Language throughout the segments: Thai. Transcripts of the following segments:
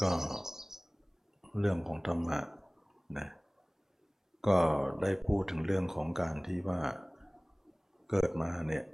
ก็เรื่องของธรรมะนะก็ได้พูดถึงเรื่องของการที่ว่าเกิดมาเนี่ย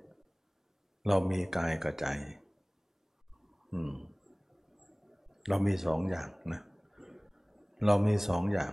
เรามีกายกับใจ อืม เรามีสองอย่างนะ เรามีสองอย่าง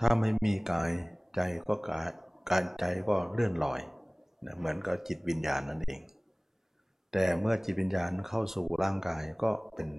ถ้าไม่มีกายใจก็กายการใจก็เลื่อนลอยนะเหมือนกับจิตวิญญาณนั่นเอง แต่เมื่อจิตวิญญาณเข้าสู่ร่างกายก็เป็น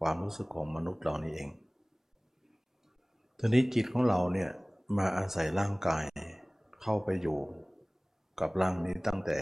ความรู้สึกของมนุษย์เรานี่เอง ทีนี้จิตของเราเนี่ยมาอาศัยร่างกายเข้าไปอยู่กับร่างนี้ตั้งแต่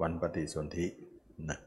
วันปฏิสนธินะ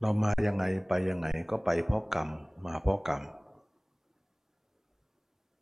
เรามายังไงไปยังไงก็ไปเพราะกรรมมาเพราะกรรม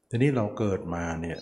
ทีนี้เราเกิดมาเนี่ย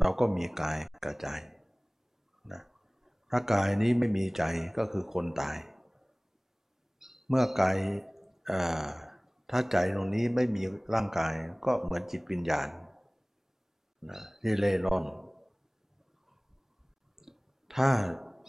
เราก็มีกายกับใจนะ ถ้ากายนี้ไม่มีใจก็คือคนตาย เมื่อกายถ้าใจตรงนี้ไม่มีร่างกายก็เหมือนจิตวิญญาณนะที่เล่ร่อน ถ้า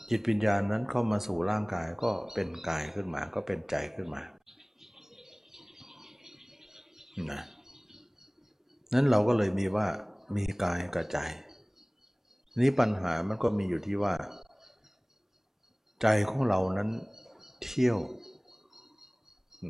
จิตวิญญาณนั้นเข้ามาสู่ร่างกายก็เป็นกายขึ้นมาก็เป็นใจขึ้นมานะนั้นเราก็เลยมีว่ามีกายกับใจ นี้ปัญหามันก็มีอยู่ที่ว่า ใจของเรานั้นเที่ยว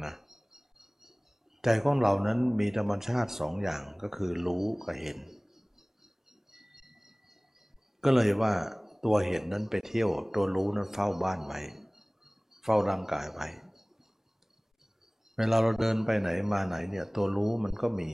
นะใจของเรานั้นมีธรรมชาติสองอย่างก็คือรู้กับเห็น ก็เลยว่าตัวเห็นนั้นไปเที่ยว ตัวรู้นั้นเฝ้าบ้านไว้เฝ้าร่างกายไว้เวลาเราเดินไปไหนมาไหนเนี่ยตัวรู้มันก็มี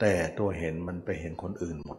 แต่ตัวเห็นมันไปเห็นคนอื่นหมด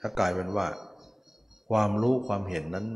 ถ้ากลายเป็นว่า ความรู้ความเห็นนั้น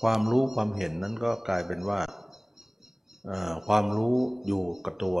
ความรู้ความเห็นนั้นก็กลายเป็นว่าความรู้อยู่กับตัว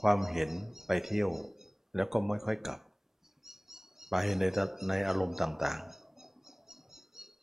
ความเห็นไปเที่ยว แล้วก็ไม่ค่อยกลับ ไปในในอารมณ์ต่าง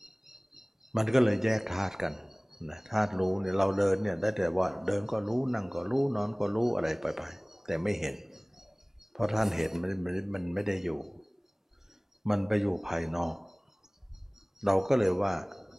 ๆ มันก็เลยแยกธาตุกันนะธาตุรู้เนี่ยเราเดินเนี่ยได้แต่ว่าเดินก็รู้นั่งก็รู้นอนก็รู้อะไรไปไปแต่ไม่เห็น เพราะท่านเห็นมันมันไม่ได้อยู่ มันไปอยู่ภายนอก เราก็เลยว่า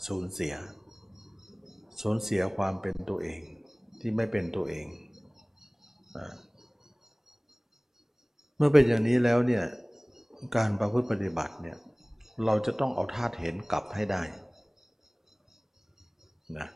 สูญเสีย สูญเสียความเป็นตัวเองที่ไม่เป็นตัวเอง เมื่อเป็นอย่างนี้แล้วเนี่ยการประพฤติปฏิบัติเนี่ยเราจะต้องเอาธาตุเห็นกลับให้ได้นะ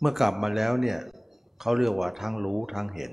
เมื่อกลับมาแล้วเนี่ยเขาเรียกว่าทั้งรู้ทั้งเห็น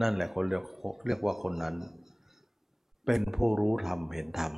นั่นแหละคนเรียกเรียกว่าคนนั้น เป็นผู้รู้ธรรมเห็นธรรม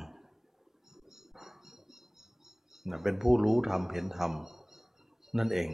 นะเป็นผู้รู้ธรรมเห็นธรรมนั่นเอง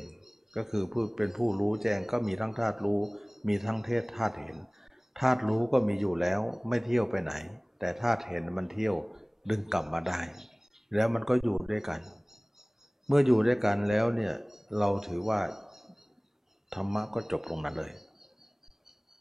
ก็คือผู้เป็นผู้รู้แจ้งก็มีทั้งธาตุรู้ มีทั้งเทศธาตุเห็นธาตุรู้ก็มีอยู่แล้วไม่เที่ยวไปไหน แต่ธาตุเห็นมันเที่ยวดึงกลับมาได้ แล้วมันก็อยู่ด้วยกัน เมื่ออยู่ด้วยกันแล้วเนี่ยเราถือว่าธรรมะก็จบลงนั้นเลย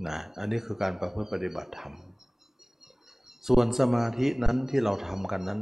นะอันนี้คือการประพฤติปฏิบัติธรรม ส่วนสมาธินั้นที่เราทำกันนั้น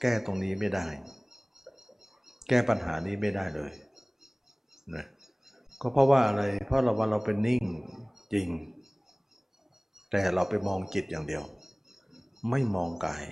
แก้ตรงนี้ไม่ได้ แก้ปัญหานี้ไม่ได้เลยนะก็เพราะว่าอะไร เพราะเราว่าเราเป็นนิ่งจริง แต่เราไปมองจิตอย่างเดียว ไม่มองกาย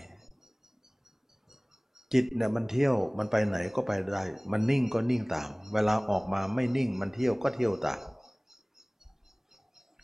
จิตเนี่ยมันเที่ยวมันไปไหนก็ไปได้ มันนิ่งก็นิ่งตาม เวลาออกมาไม่นิ่งมันเที่ยวก็เที่ยวตาม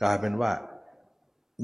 กลายเป็นว่า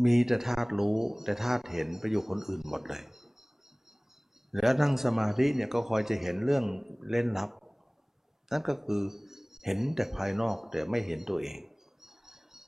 มีแต่ธาตุรู้แต่ธาตุเห็นไปอยู่คนอื่นหมดเลยแล้วนั่งสมาธิเนี่ยก็คอยจะเห็นเรื่องเล่นลับ นั่นก็คือเห็นแต่ภายนอกแต่ไม่เห็นตัวเอง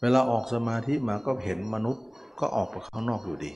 เวลาออกสมาธิมาก็เห็นมนุษย์ก็ออกไปข้างนอกอยู่ดี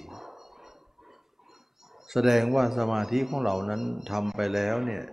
แสดงว่าสมาธิของเรานั้นทำไปแล้วเนี่ย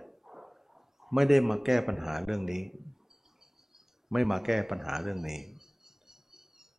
ไม่ได้มาแก้ปัญหาเรื่องนี้ ไม่มาแก้ปัญหาเรื่องนี้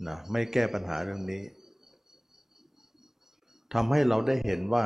นะไม่แก้ปัญหาเรื่องนี้ทำให้เราได้เห็นว่า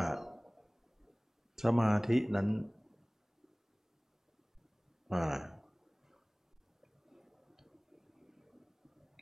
สมาธินั้น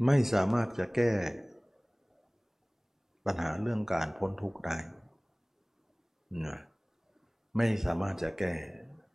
ไม่สามารถจะแก้ ปัญหาเรื่องการพ้นทุกข์ได้นะไม่สามารถจะแก้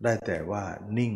ได้แต่ว่านิ่ง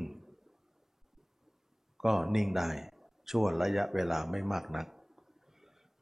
ก็นิ่งได้ ชั่วระยะเวลาไม่มากนัก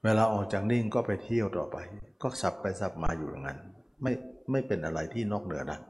เวลาออกจากนิ่งก็ไปเที่ยวต่อไป ก็สับไปสับมาอยู่อย่างนั้น ไม่ไม่เป็นอะไรที่นอกเหนือนั้น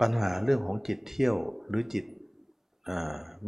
ปัญหาเรื่องของจิตเที่ยวหรือจิต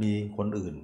มีคนอื่น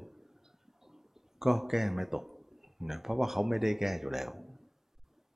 ก็แก้ไม่ตกนะเพราะว่าเขาไม่ได้แก้อยู่แล้ว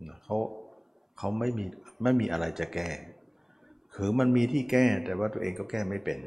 นะเขาเขาไม่มีไม่มีอะไรจะแก้ คือมันมีที่แก้แต่ว่าตัวเองก็แก้ไม่เป็น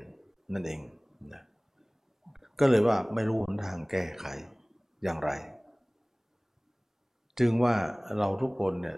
นั่นเองนะก็เลยว่าไม่รู้หนทางแก้ไขอย่างไร จึงว่าเราทุกคนเนี่ย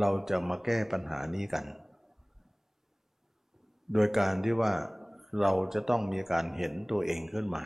เราจะมาแก้ปัญหานี้กัน โดยการที่ว่าเราจะต้องมีการเห็นตัวเองขึ้นมา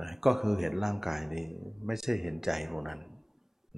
นะก็คือเห็นร่างกายนี้ไม่ใช่เห็นใจตรงนั้น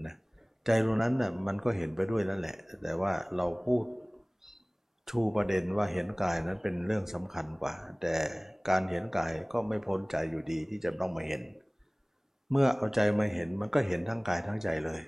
นะใจตรงนั้นนะ่ะมันก็เห็นไปด้วยนั่นแหละ แต่ว่าเราพูดชูประเด็นว่าเห็นกายนั้นเป็นเรื่องสำคัญกว่า แต่การเห็นกายก็ไม่พ้นใจอยู่ดีที่จะต้องมาเห็นเเมื่อเอาใจมาเห็นมันก็เห็นทั้งกายทั้งใจเลย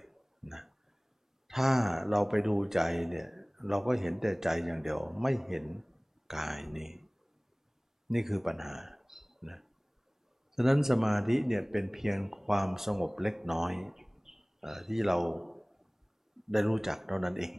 นะถ้าเราไปดูใจเนี่ยเราก็เห็นแต่ใจอย่างเดียวไม่เห็นกายนี่นี่คือปัญหานะฉะนั้นสมาธิเนี่ยเป็นเพียงความสงบเล็กน้อยอที่เราได้รู้จักเท่านั้นเอง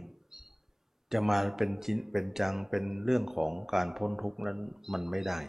จะมาเป็นชิ้นเป็นจังเป็นเรื่องของการพ้นทุกข์นั้นมันไม่ได้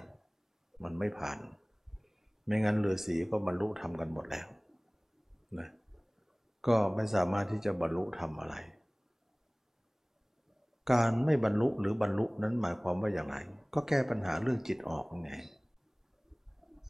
มันไม่ผ่าน ไม่งั้นเรือสีก็บรรลุธรรมกันหมดแล้วนะก็ไม่สามารถที่จะบรรลุธรรมอะไร การไม่บรรลุหรือบรรลุนั้นหมายความว่าอย่างไร ก็แก้ปัญหาเรื่องจิตออกไง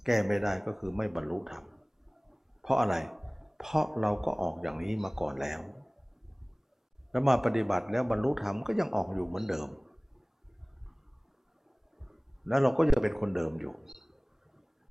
แก้ไม่ได้ก็คือไม่บรรลุธรรม เพราะอะไร เพราะเราก็ออกอย่างนี้มาก่อนแล้ว แล้วมาปฏิบัติแล้วบรรลุธรรมก็ยังออกอยู่เหมือนเดิม แล้วเราก็จะเป็นคนเดิมอยู่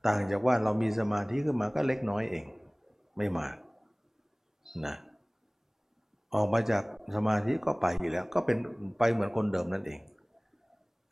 ต่างจากว่าเรามีสมาธิขึ้นมาก็เล็กน้อยเอง ไม่มากนะออกมาจากสมาธิก็ไปอยู่แล้ว ก็เป็นไปเหมือนคนเดิมนั่นเอง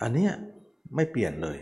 อันเนี้ยไม่เปลี่ยนเลย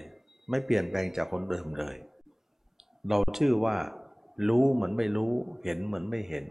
ไม่เปลี่ยนแปลงจากคนเดิมเลย เราชื่อว่ารู้เหมือนไม่รู้ เห็นเหมือนไม่เห็น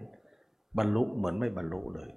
บรรลุเหมือนไม่บรรลุเลย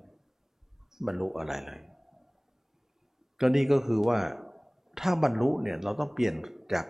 บรรลุอะไรเลยก็นี่ก็คือว่าถ้าบรรลุเนี่ยเราต้องเปลี่ยนจาก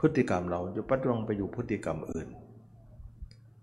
พฤติกรรมเราจะปัดลงไปอยู่พฤติกรรมอื่น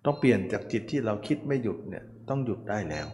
ต้องเปลี่ยนจากจิตที่เราคิดไม่หยุดเนี่ยต้องหยุดได้แล้ว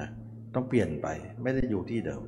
นะต้องเปลี่ยนไปไม่ได้อยู่ที่เดิม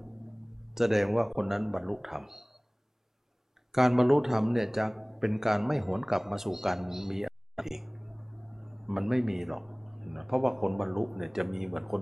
แสดงว่าคนนั้นบรรลุธรรม การบรรลุธรรมเนี่ยจะเป็นการไม่หวนกลับมาสู่การมีอีกมันไม่มีหรอกนะเพราะว่าคนบรรลุเนี่ยจะมีเหมือนคน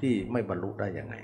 ที่ไม่บรรลุได้ยังไง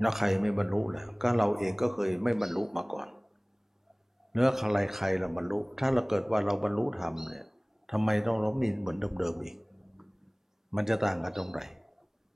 แล้วใครไม่บรรลุแล้วก็เราเองก็เคยไม่บรรลุมาก่อน เนื้อใครใครเราบรรลุ ถ้าเราเกิดว่าเราบรรลุธรรมเนี่ยทำไมต้องร้องมีเหมือนเดิมๆอีก มันจะต่างกันตรงไหน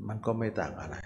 มันก็ไม่ต่างอะไร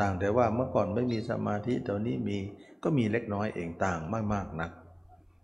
ต่างแต่ว่าเมื่อก่อนไม่มีสมาธิตอนนี้มีก็มีเล็กน้อยเองต่างมากมากนัก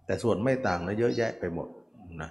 แต่ส่วนไม่ต่างนะเยอะแยะไปหมดนะ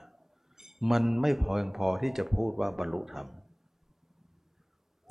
มันไม่พอยังพอที่จะพูดว่าบรรลุธรรม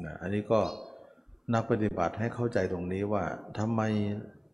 นะอันนี้ก็นักปฏิบัติให้เข้าใจตรงนี้ว่าทำไม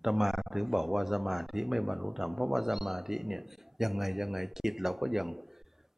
ตมาถึงบอกว่าสมาธิไม่บรรลุธรรมเพราะว่าสมาธิเนี่ยยังไงยังไงจิตเราก็ยัง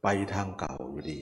ไปทางเก่าอยู่ดี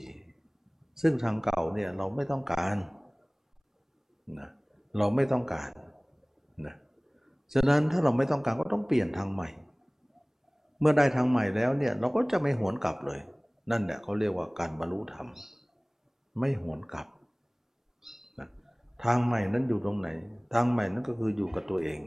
ซึ่งทางเก่าเนี่ยเราไม่ต้องการนะเราไม่ต้องการนะฉะนั้นถ้าเราไม่ต้องการก็ต้องเปลี่ยนทางใหม่ เมื่อได้ทางใหม่แล้วเนี่ยเราก็จะไม่หวนกลับเลย นั่นแหละเขาเรียกว่าการบรรลุธรรมไม่หวนกลับนะทางใหม่นั้นอยู่ตรงไหน ทางใหม่นั้นก็คืออยู่กับตัวเอง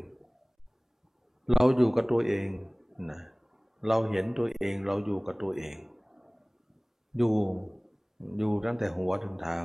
เราอยู่กับตัวเองนะเราเห็นตัวเองเราอยู่กับตัวเอง อยู่อยู่ตั้งแต่หัวถึงเท้า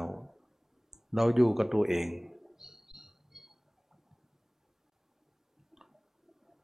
เราอยู่กับตัวเอง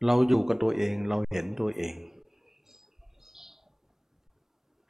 เราอยู่กับตัวเองเราเห็นตัวเอง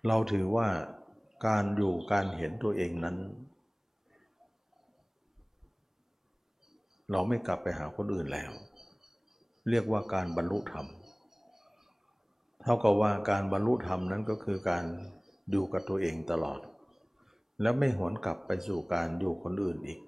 เราถือว่าการอยู่การเห็นตัวเองนั้น เราไม่กลับไปหาคนอื่นแล้ว เรียกว่าการบรรลุธรรม เท่ากับว่าการบรรลุธรรมนั้นก็คือการอยู่กับตัวเองตลอด แล้วไม่หวนกลับไปสู่การอยู่คนอื่นอีก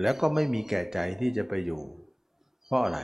แล้วก็ไม่มีแก่ใจที่จะไปอยู่ เพราะอะไร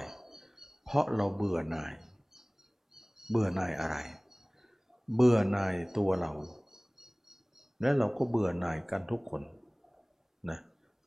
เพราะเราเบื่อหน่าย เบื่อหน่ายอะไร เบื่อหน่ายตัวเรา และเราก็เบื่อหน่ายกันทุกคนนะ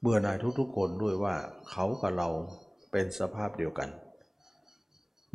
เบื่อหน่ายทุกๆคนด้วยว่าเขากับเราเป็นสภาพเดียวกัน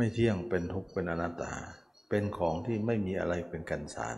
ไม่เที่ยงเป็นทุกข์เป็นอนัตตา เป็นของที่ไม่มีอะไรเป็นกันสาร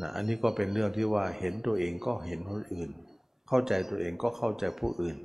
นะอันนี้ก็เป็นเรื่องที่ว่าเห็นตัวเองก็เห็นคนอื่น เข้าใจตัวเองก็เข้าใจผู้อื่น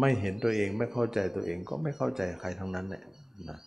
ไม่เห็นตัวเองไม่เข้าใจตัวเองก็ไม่เข้าใจใครทั้งนั้นแหละนะ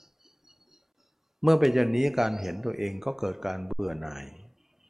เมื่อเป็นอย่างนี้การเห็นตัวเองก็เกิดการเบื่อหน่าย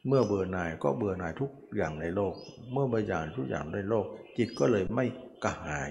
เมื่อเบื่อหน่ายก็เบื่อหน่ายทุกอย่างในโลก เมื่อเบื่อหน่ายทุกอย่างในโลก จิตก็เลยไม่กระหาย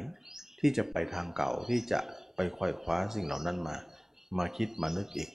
ที่จะไปทางเก่าที่จะ ไปคอยคว้าสิ่งเหล่านั้นมา มาคิดมานึกอีก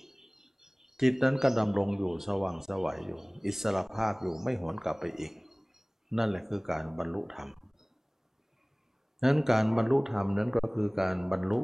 จิตนั้นก็ดำรงอยู่สว่างสวัยอยู่ อิสระภาพอยู่ไม่หวนกลับไปอีก นั่นแหละคือการบรรลุธรรมนั้นการบรรลุธรรมนั้นก็คือการบรรลุ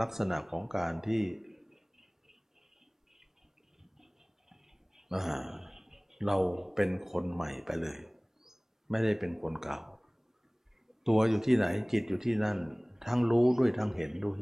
ลักษณะของการที่เราเป็นคนใหม่ไปเลย ไม่ได้เป็นคนเก่า ตัวอยู่ที่ไหนจิตอยู่ที่นั่น ทั้งรู้ด้วยทั้งเห็นด้วย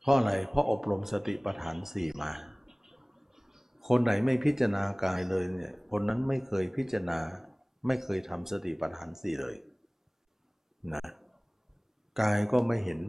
เพราะอะไร เพราะอบรมสติปัฏฐานสี่มา คนไหนไม่พิจารณากายเลยเนี่ยคนนั้นไม่เคยพิจารณาไม่เคยทำสติปัฏฐานสี่เลยนะกายก็ไม่เห็น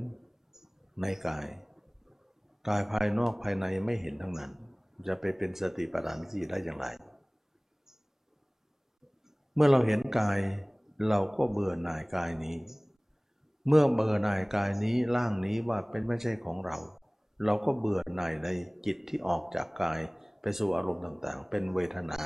ในกาย กายภายนอกภายในไม่เห็นทั้งนั้น จะไปเป็นสติปัฏฐานสี่ได้อย่างไร เมื่อเราเห็นกายเราก็เบื่อหน่ายกายนี้ เมื่อเบื่อหน่ายกายนี้ร่างนี้ว่าเป็นไม่ใช่ของเรา เราก็เบื่อหน่ายในจิตที่ออกจากกายไปสู่อารมณ์ต่างๆ เป็นเวทนา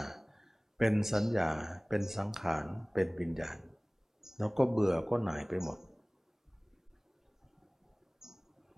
เป็นสัญญา เป็นสังขาร เป็นวิญญาณ เราก็เบื่อก็หน่ายไปหมด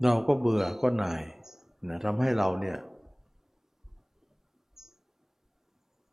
เราก็เบื่อก็หน่ายนะทำให้เราเนี่ย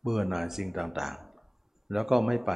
เบื่อหน่ายสิ่งต่างๆ แล้วก็ไม่ไป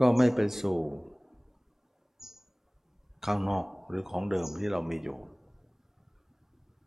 ก็ไม่ไปสู่ ข้างนอกหรือของเดิมที่เรามีอยู่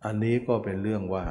อันนี้ก็เป็นเรื่องว่า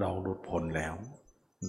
เราหลุดพ้นแล้ว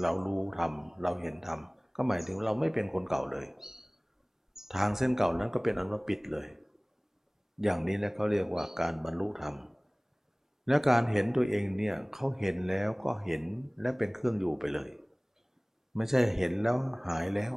เรารู้ธรรมเราเห็นธรรมก็หมายถึงเราไม่เป็นคนเก่าเลย ทางเส้นเก่านั้นก็เป็นอันว่าปิดเลย อย่างนี้แหละเขาเรียกว่าการบรรลุธรรมและการเห็นตัวเองเนี่ยเขาเห็นแล้วก็เห็นและเป็นเครื่องอยู่ไปเลย ไม่ใช่เห็นแล้วหายแล้ว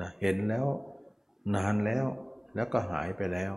นะเห็นแล้วนานแล้วแล้วก็หายไปแล้ว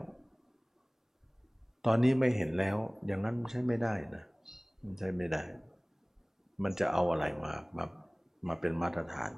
ตอนนี้ไม่เห็นแล้ว อย่างนั้นใช่ไม่ได้นะมันใช่ไม่ได้ มันจะเอาอะไรมามามาเป็นมาตรฐาน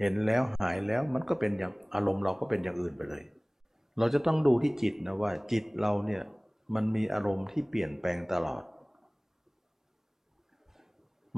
เห็นแล้วหายแล้วมันก็เป็นอย่างอารมณ์เราก็เป็นอย่างอื่นไปเลย เราจะต้องดูที่จิตนะว่าจิตเราเนี่ยมันมีอารมณ์ที่เปลี่ยนแปลงตลอด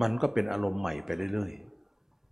มันก็เป็นอารมณ์ใหม่ไปเรื่อย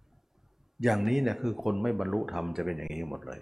ๆ อย่างนี้เนี่ยคือคนไม่บรรลุธรรมจะเป็นอย่างนี้หมดเลย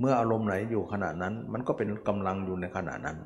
เมื่ออารมณ์ไหนอยู่ขณะนั้น มันก็เป็นกำลังอยู่ในขณะนั้น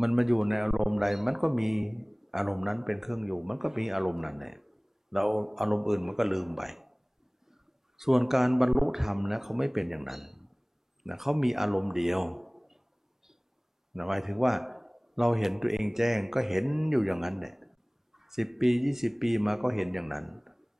มันมาอยู่ในอารมณ์ใด มันก็มีอารมณ์นั้นเป็นเครื่องอยู่ มันก็มีอารมณ์นั้นแน่แล้วอารมณ์อื่นมันก็ลืมไป ส่วนการบรรลุธรรมนะเขาไม่เป็นอย่างนั้นนะเขามีอารมณ์เดียวนะหมายถึงว่าเราเห็นตัวเองแจ้งก็เห็นอยู่อย่างนั้นแหละสิบปียี่สิบปีมาก็เห็นอย่างนั้น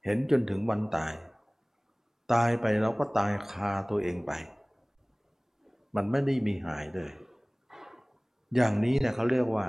เห็นจนถึงวันตาย ตายไปเราก็ตายคาตัวเองไป มันไม่ได้มีหายเลย อย่างนี้เนี่ยเขาเรียกว่า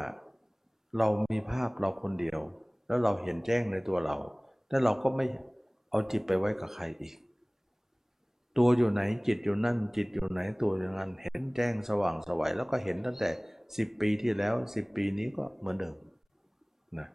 เรามีภาพเราคนเดียว แล้วเราเห็นแจ้งในตัวเราแต่เราก็ไม่เอาจิตไปไว้กับใครอีก ตัวอยู่ไหนจิตอยู่นั่น จิตอยู่ไหนตัวอยู่นั้นเห็นแจ้งสว่างสวัยแล้วก็เห็นตั้งแต่สิบปีที่แล้วสิบปีนี้ก็เหมือนเดิมนะ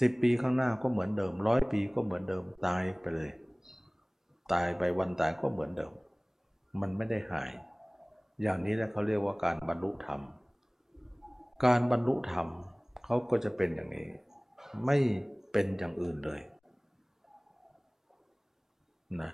สิบปีข้างหน้าก็เหมือนเดิมร้อยปีก็เหมือนเดิมตายไปเลย ตายไปวันตายก็เหมือนเดิม มันไม่ได้หาย อย่างนี้แหละเขาเรียกว่าการบรรลุธรรม การบรรลุธรรมเขาก็จะเป็นอย่างนี้ ไม่เป็นอย่างอื่นเลยนะ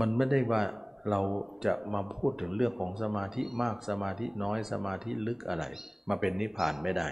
มันไม่ได้ว่าเราจะมาพูดถึงเรื่องของสมาธิมากสมาธิน้อยสมาธิลึกอะไร มาเป็นนิพพานไม่ได้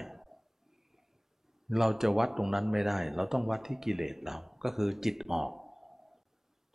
เราจะวัดตรงนั้นไม่ได้ เราต้องวัดที่กิเลสเราก็คือจิตออก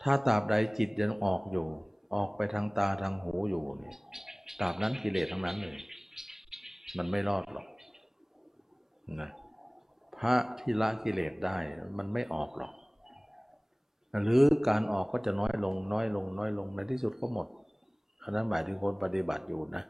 ถ้าตราบใดจิตยังออกอยู่ ออกไปทางตาทางหูอยู่นี่ตราบนั้นกิเลสทั้งนั้นเลย มันไม่รอดหรอกนะพระที่ละกิเลสได้มันไม่ออกหรอก หรือการออกก็จะน้อยลงน้อยลงน้อยลงในที่สุดก็หมดอันนั้นหมายถึงคนปฏิบัติอยู่นะ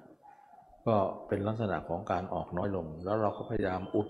ก็เป็นลักษณะของการออกน้อยลง แล้วเราก็พยายามอุด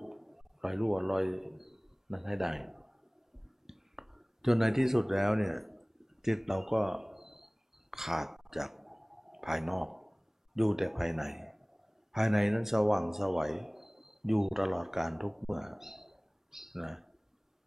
รอยรั่วรอยนั้นให้ได้ จนในที่สุดแล้วเนี่ยจิตเราก็ขาดจากภายนอก อยู่แต่ภายใน ภายในนั้นสว่างสวัยอยู่ตลอดการทุกเมื่อนะ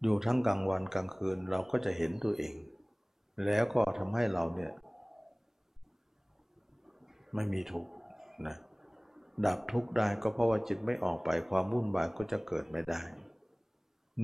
อยู่ทั้งกลางวันกลางคืนเราก็จะเห็นตัวเอง แล้วก็ทำให้เราเนี่ยไม่มีทุกข์นะดับทุกข์ได้ก็เพราะว่าจิตไม่ออกไปความวุ่นวายก็จะเกิดไม่ได้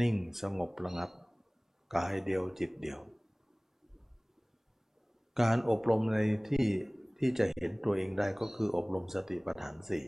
นิ่งสงบระงับกายเดียวจิตเดียว การอบรมในที่ ที่จะเห็นตัวเองได้ก็คืออบรมสติปัฏฐานสี่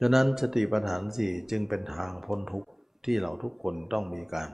ฉะนั้นสติปัฏฐานสี่จึงเป็นทางพ้นทุกข์ที่เราทุกคนต้องมีการ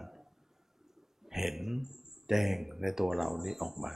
เห็นแจ้งในตัวเรานี้ออกมา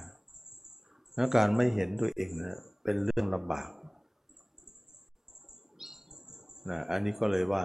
และการไม่เห็นตัวเองนะเป็นเรื่องลำบากนะอันนี้ก็เลยว่า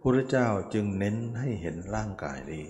พระเจ้าจึงเน้นให้เห็นร่างกายนี้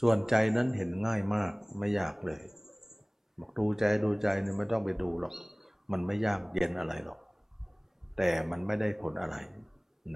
ส่วนใจนั้นเห็นง่ายมากไม่ยากเลย บอกดูใจดูใจเนี่ยไม่ต้องไปดูหรอก มันไม่ยากเย็นอะไรหรอก แต่มันไม่ได้ผลอะไร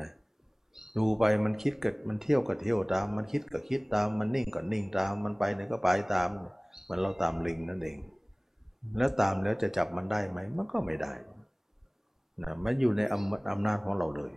นะดูไปมันคิดกับมันเที่ยวกับเที่ยวตาม มันคิดกับคิดตาม มันนิ่งกับนิ่งตาม มันไปไหนก็ไปตามมือนเราตามลิงนั่นเอง แล้วตามแล้วจะจับมันได้ไหมมันก็ไม่ได้นะมันอยู่ในอำอำนาจของเราเลย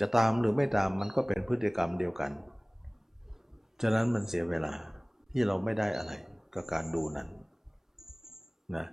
จะตามหรือไม่ตามมันก็เป็นพฤติกรรมเดียวกันฉะนั้นมันเสียเวลาที่เราไม่ได้อะไรกับการดูนั้น นะ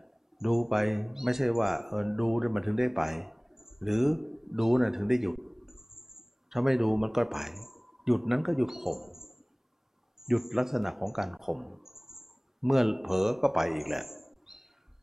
ดูไปไม่ใช่ว่าเออดูมันถึงได้ไป หรือดูนะ่ะถึงได้หยุด ถ้าไม่ดูมันก็ไป หยุดนั้นก็หยุดข่มหยุดลักษณะของการข่มเมื่อเผลอก็ไปอีกแหละ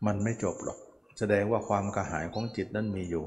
มันไม่จบหรอก แสดงว่าความกระหายของจิตนั้นมีอยู่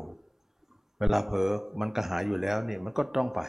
เวลาเผลอมันกระหายอยู่แล้วนี่มันก็ต้องไป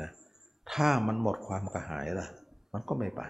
นะถ้ามันหมดความกระหายล่ะ มันก็ไม่ไป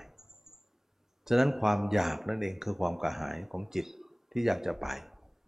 ฉะนั้นความอยากนั่นเองคือความกระหายของจิตที่อยากจะไป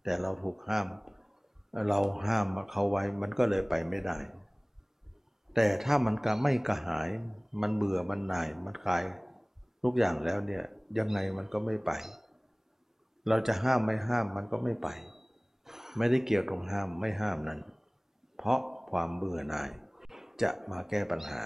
แต่เราถูกห้าม เราห้ามเขาไว้มันก็เลยไปไม่ได้ แต่ถ้ามันกไม่กระหาย มันเบื่อมันหน่ายมันคลายทุกอย่างแล้วเนี่ยยังไงมันก็ไม่ไป เราจะห้ามไม่ห้ามมันก็ไม่ไป ไม่ได้เกี่ยวตรงห้ามไม่ห้ามนั้น เพราะความเบื่อหน่ายจะมาแก้ปัญหา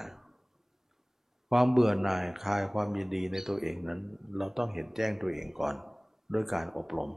ความเบื่อหน่ายคลายความยินดีในตัวเองนั้น เราต้องเห็นแจ้งตัวเองก่อนด้วยการอบรม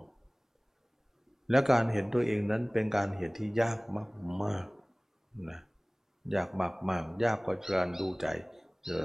และการเห็นตัวเองนั้นเป็นการเห็นที่ยากมากๆนะยากมากมากยากกว่าการดูใจ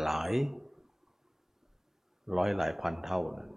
หลาย ร้อยหลายพันเท่านะ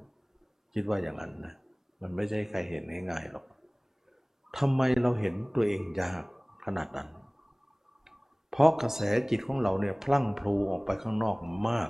คิดว่าอย่างนั้นนะมันไม่ใช่ใครเห็นง่ายๆหรอกทำไมเราเห็นตัวเองยากขนาดนั้น เพราะกระแสจิตของเราเนี่ยพลั่งพลูออกไปข้างนอกมาก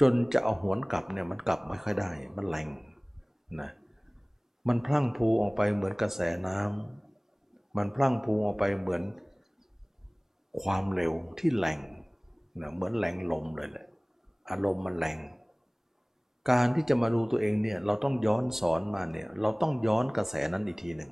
จนจะเอาหวนกลับเนี่ยมันกลับไม่ค่อยได้ มันแรงนะมันพลั่งพลูออกไปเหมือนกระแสน้ำมันพลั่งพลูออกไปเหมือนความเร็วที่แรงนะเหมือนแรงลมเลยแหละอารมณ์มันแรงการที่จะมาดูตัวเองเนี่ยเราต้องย้อนสอนมาเนี่ยเราต้องย้อนกระแสนั้นอีกทีหนึ่ง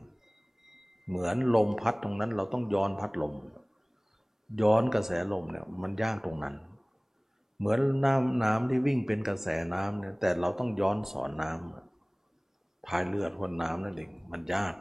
เหมือนลมพัดตรงนั้นเราต้องย้อนพัดลม ย้อนกระแสลมเนี่ยมันยากตรงนั้น เหมือนน้ำน้ำที่วิ่งเป็นกระแสน้ำเนี่ยแต่เราต้องย้อนสอนน้ำพายเรือทวนน้ำนั่นเองมันยาก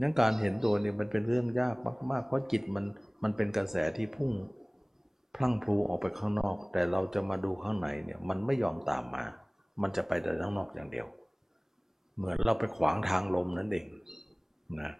งั้นการเห็นตัวเนี่ยมันเป็นเรื่องยากมากๆ เพราะจิตมันมันเป็นกระแสที่พุ่งพลั่งพลูออกไปข้างนอก แต่เราจะมาดูข้างในเนี่ยมันไม่ยอมตามมา มันจะไปแต่ข้างนอกอย่างเดียว เหมือนเราไปขวางทางลมนั่นเองนะ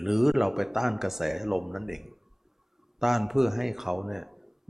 หรือเราไปต้านกระแสลมนั่นเอง ต้านเพื่อให้เขาเนี่ย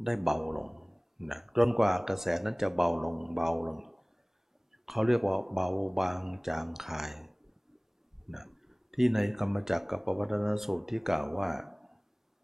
ได้เบาลงนะจนกว่ากระแสนั้นจะเบาลงเบาลง เขาเรียกว่าเบาบางจางคายนะที่ในกรรมจักรกับปวัตนสูตรที่กล่าวว่า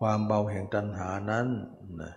ความเบาแห่งตัณหานั้นนะ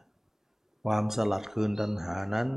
ความสลัดคืนตัณหานั้น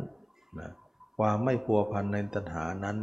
นะความไม่พัวพันในตัณหานั้น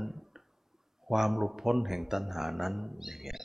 ความหลุดพ้นแห่งตัณหานั้นอย่างเงี้ย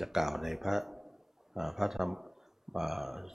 จะกล่าวในพระพระธรรม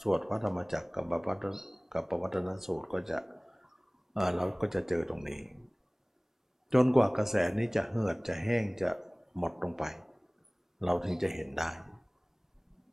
สวดพระธรรมจักรกับปกับปวัตนสูตรก็จะเราก็จะเจอตรงนี้ จนกว่ากระแสนี้จะเหือดจะแห้งจะหมดลงไป เราถึงจะเห็นได้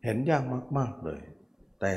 เห็นยากมาก ๆเลย แต่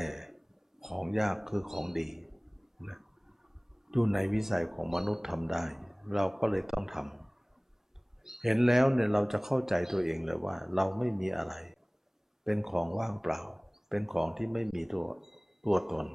ของยากคือของดีนะอยู่ในวิสัยของมนุษย์ทำได้ เราก็เลยต้องทำ เห็นแล้วเนี่ยเราจะเข้าใจตัวเองเลยว่า เราไม่มีอะไร เป็นของว่างเปล่า เป็นของที่ไม่มีตัวตัวตน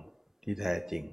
ที่แท้จริง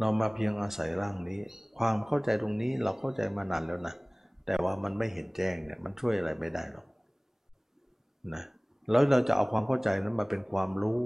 เรามาเพียงอาศัยร่างนี้ ความเข้าใจตรงนี้เราเข้าใจมานานแล้วนะ แต่ว่ามันไม่เห็นแจ้งเนี่ยมันช่วยอะไรไม่ได้หรอกนะแล้วเราจะเอาความเข้าใจนั้นมาเป็นความรู้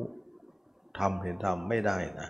ทำเห็นทำไม่ได้นะ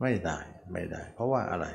ไม่ได้ไม่ได้ เพราะว่าอะไร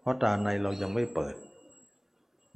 เพราะตาในเรายังไม่เปิด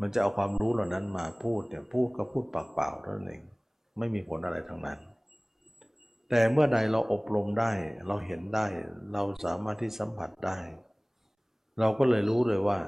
มันจะเอาความรู้เหล่านั้นมาพูดเนี่ยพูดก็พูดปากเปล่าเท่านั้นเองไม่มีผลอะไรทั้งนั้น แต่เมื่อใดเราอบรมได้เราเห็นได้ เราสามารถที่สัมผัสได้ เราก็เลยรู้เลยว่า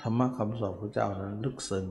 ธรรมะคำสอนพระเจ้านั้นลึกซึ้ง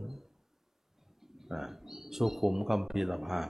สุขุมคำพีรภาพ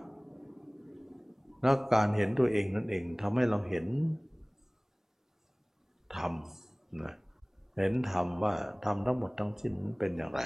แล้วการเห็นตัวเองนั่นเองทำให้เราเห็นธรรมนะเห็นธรรมว่าธรรมทั้งหมดทั้งสิ้นเป็นอย่างไร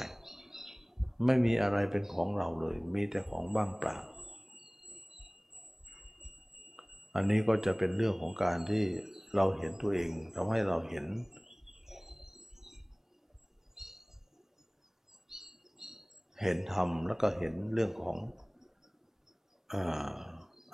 ไม่มีอะไรเป็นของเราเลย มีแต่ของว่างเปล่า อันนี้ก็จะเป็นเรื่องของการที่เราเห็นตัวเองทำให้เราเห็น เห็นธรรมแล้วก็เห็นเรื่องของอา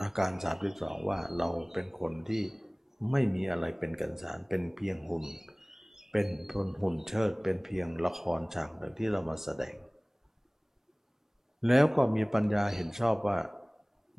อาการ32ว่าเราเป็นคนที่ไม่มีอะไรเป็นกันสารเป็นเพียงหุ่น เป็นพนหุ่นเชิด เป็นเพียงละครฉากหนึ่งที่เรามาแสดง แล้วก็มีปัญญาเห็นชอบว่า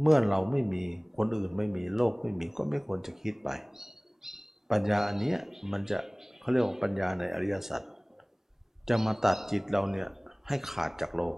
เมื่อเราไม่มีคนอื่นไม่มีโลกไม่มีก็ไม่ควรจะคิดไป ปัญญาอันนี้มันจะเขาเรียกว่าปัญญาในอริยสัจจะมาตัดจิตเราเนี่ยให้ขาดจากโลก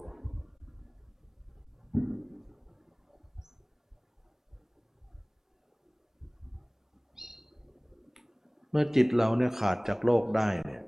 เมื่อจิตเราเนี่ยขาดจากโลกได้เนี่ย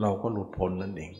เราก็หลุดพ้นนั่นเอง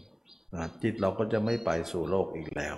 นะจิตเราก็จะไม่ไปสู่โลกอีกแล้ว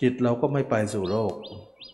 จิตเราก็ไม่ไปสู่โลก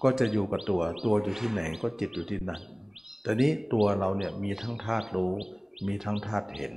ก็จะอยู่กับตัว ตัวอยู่ที่ไหนก็จิตอยู่ที่นั่นแต่นี้ตัวเราเนี่ยมีทั้งธาตุรู้ มีทั้งธาตุเห็น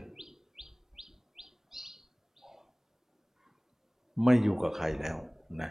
ไม่อยู่กับใครแล้วนะ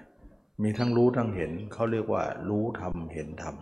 มีทั้งรู้ทั้งเห็นเขาเรียกว่า รู้ธรรมเห็นธรรม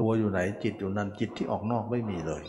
ตัวอยู่ไหนจิตอยู่นั่นจิตที่ออกนอกไม่มีเลย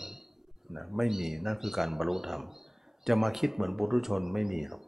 นะไม่มีนั่นคือการบรรลุธรรม จะมาคิดเหมือนปุถุชนไม่มีหรอก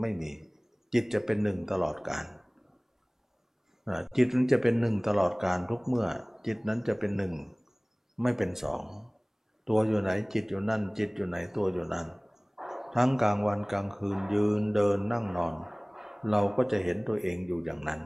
ไม่มี จิตจะเป็นหนึ่งตลอดการจิตนั้นจะเป็นหนึ่งตลอดการทุกเมื่อ จิตนั้นจะเป็นหนึ่งไม่เป็นสองตัวอยู่ไหนจิตอยู่นั่น จิตอยู่ไหนตัวอยู่นั่น ทั้งกลางวันกลางคืนยืนเดินนั่งนอน เราก็จะเห็นตัวเองอยู่อย่างนั้น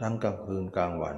ทั้งกลางคืนกลางวัน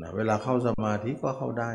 นะเวลาเข้าสมาธิก็เข้าได้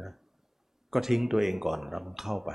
นะ ก็ทิ้งตัวเองก่อนแล้วเข้าไป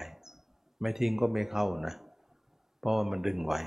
ไม่ทิ้งก็ไม่เข้านะ เพราะว่ามันดึงไว้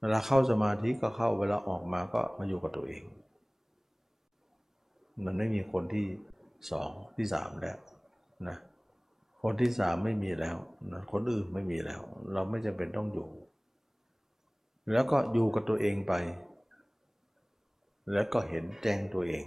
เวลาเข้าสมาธิก็เข้าเวลาออกมาก็มาอยู่กับตัวเอง มันไม่มีคนที่สองที่สามแล้วนะคนที่สามไม่มีแล้วนะคนอื่นไม่มีแล้ว เราไม่จำเป็นต้องอยู่ แล้วก็อยู่กับตัวเองไป แล้วก็เห็นแจ้งตัวเอง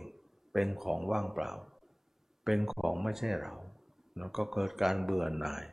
เป็นของว่างเปล่า เป็นของไม่ใช่เรา แล้วก็เกิดการเบื่อหน่าย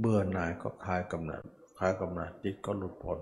เบื่อหน่ายก็คลายกำหนัดคลายกำหนัดจิตก็หลุดพ้น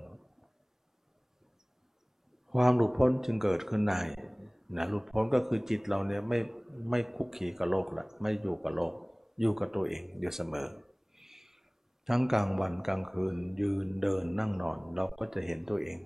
ความหลุดพ้นจึงเกิดขึ้นในนะหลุดพ้นก็คือจิตเราเนี่ยไม่ไม่คุกคีกับโลกละไม่อยู่กับโลก อยู่กับตัวเองอยู่เสมอ ทั้งกลางวันกลางคืนยืนเดินนั่งนอนเราก็จะเห็นตัวเอง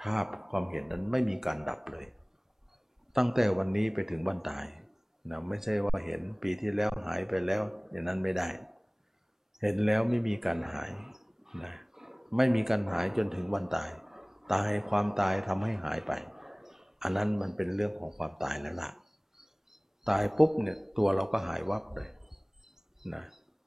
ภาพความเห็นนั้นไม่มีการดับเลย ตั้งแต่วันนี้ไปถึงวันตาย นะไม่ใช่ว่าเห็นปีที่แล้วหายไปแล้ว อย่างนั้นไม่ได้ เห็นแล้วไม่มีการหายนะไม่มีการหายจนถึงวันตาย ตายความตายทำให้หายไป อันนั้นมันเป็นเรื่องของความตายแล้วล่ะ ตายปุ๊บเนี่ยตัวเราก็หายวับเลยนะ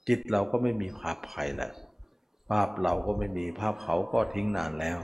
จิตเราก็ไม่มีภาพใครแล้วภาพเราก็ไม่มีภาพเขาก็ทิ้งนานแล้ว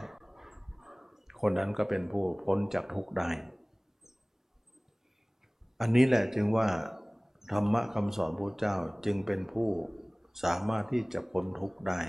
คนนั้นก็เป็นผู้พ้นจากทุกข์ได้ อันนี้แหละจึงว่าธรรมะคำสอนพระเจ้าจึงเป็นผู้สามารถที่จะพ้นทุกข์ได้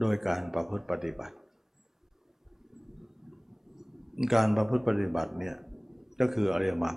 โดยการประพฤติปฏิบัติ การประพฤติปฏิบัติเนี่ยก็คืออริยมรรค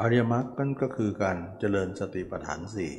อริยมรรคนั่นก็คือการเจริญสติปัฏฐานสี่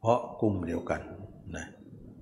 เพราะกลุ่มเดียวกันนะ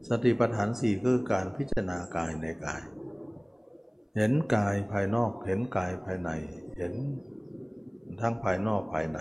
สติปัฏฐานสี่คือการพิจารณากายในกาย เห็นกายภายนอกเห็นกายภายใน เห็นทั้งภายนอกภายใน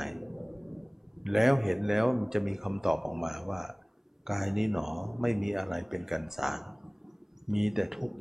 แล้วเห็นแล้วมันจะมีคำตอบออกมาว่า กายนี้หนอไม่มีอะไรเป็นกันสาร มีแต่ทุกข์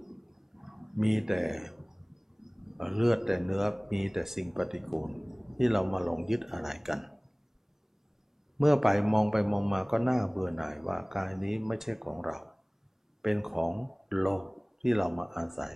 มีแต่เลือดแต่เนื้อมีแต่สิ่งปฏิกูลที่เรามาหลงยึดอะไรกัน เมื่อไปมองไปมองมาก็น่าเบื่อหน่ายว่ากายนี้ไม่ใช่ของเรา เป็นของโลกที่เรามาอาศัย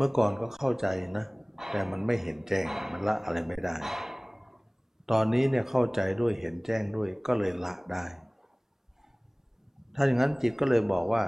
เมื่อก่อนก็เข้าใจนะ แต่มันไม่เห็นแจ้งมันละอะไรไม่ได้ ตอนนี้เนี่ยเข้าใจด้วยเห็นแจ้งด้วยก็เลยละได้ ถ้าอย่างนั้นจิตก็เลยบอกว่า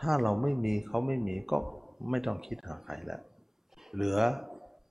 ถ้าเราไม่มีเขาไม่มีก็ไม่ต้องคิดหาใครแล้ว เหลือ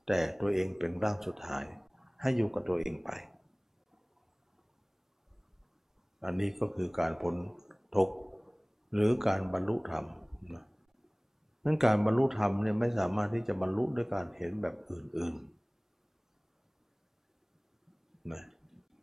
แต่ตัวเองเป็นร่างสุดท้าย ให้อยู่กับตัวเองไป อันนี้ก็คือการพ้นทุกข์หรือการบรรลุธรรม นั้นการบรรลุธรรมเนี่ยไม่สามารถที่จะบรรลุด้วยการเห็นแบบอื่นๆนะ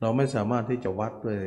เราไม่สามารถที่จะวัดด้วย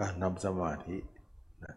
การทำสมาธินะ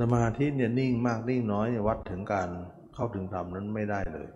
สมาธิเนี่ยนิ่งมากนิ่งน้อยวัดถึงการเข้าถึงธรรมนั้นไม่ได้เลย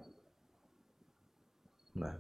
นะ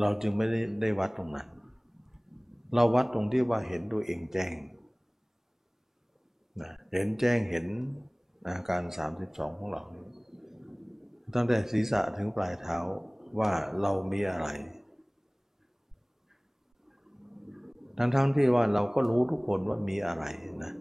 เราจึงไม่ได้ได้วัดตรงนั้น เราวัดตรงที่ว่าเห็นตัวเองแจ้งนะเห็นแจ้งเห็นอาการ 32 ของเรานี้ ตั้งแต่ศีรษะถึงปลายเท้าว่าเรามีอะไร ทั้งๆทที่ว่าเราก็รู้ทุกคนว่ามีอะไรนะ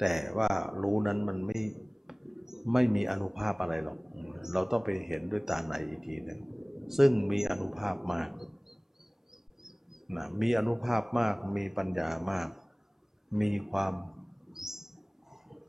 แต่ว่ารู้นั้นมันไม่ไม่มีอนุภาพอะไรหรอก เราต้องไปเห็นด้วยตาในอีกทีหนึ่งซึ่งมีอนุภาพมากนะมีอนุภาพมาก มีปัญญามาก มีความ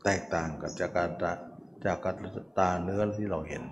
แตกต่างกับจากการจากการตาเนื้อที่เราเห็น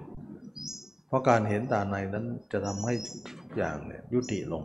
เพราะการเห็นตาในนั้นจะทำให้ทุกอย่างเนี่ยยุติลง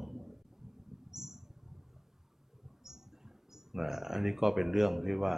นะอันนี้ก็เป็นเรื่องที่ว่า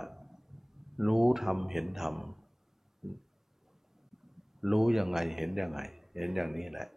รู้ทำเห็นทำรู้ยังไงเห็นยังไง เห็นอย่างนี้แหละ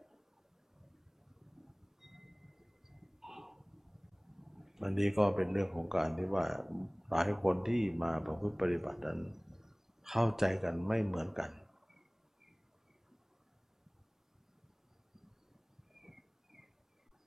อันนี้ก็เป็นเรื่องของการที่ว่าหลายคนที่มาประพฤติปฏิบัตินั้นเข้าใจกันไม่เหมือนกัน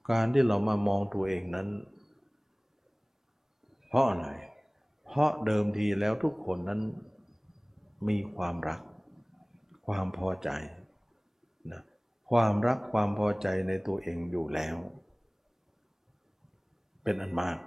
การที่เรามามองตัวเองนั้น เพราะอะไร เพราะเดิมทีแล้วทุกคนนั้นมีความรัก ความพอใจนะความรักความพอใจในตัวเองอยู่แล้ว เป็นอันมาก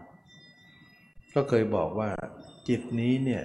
ก็เคยบอกว่าจิตนี้เนี่ย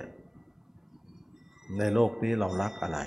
ในโลกนี้เรารักอะไร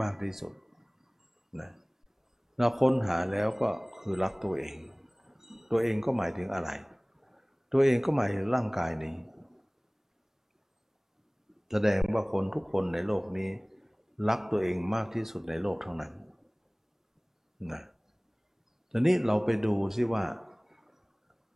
มากที่สุดนะเราค้นหาแล้วก็คือรักตัวเอง ตัวเองก็หมายถึงอะไร ตัวเองก็หมายถึงร่างกายนี้ แสดงว่าคนทุกคนในโลกนี้ รักตัวเองมากที่สุดในโลกเท่านั้นนะทีนี้เราไปดูซิว่า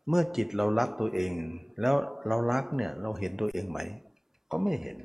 เมื่อจิตเรารักตัวเอง แล้วเรารักเนี่ยเราเห็นตัวเองไหม ก็ไม่เห็น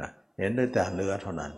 นะเห็นได้แต่เนื้อเท่านั้น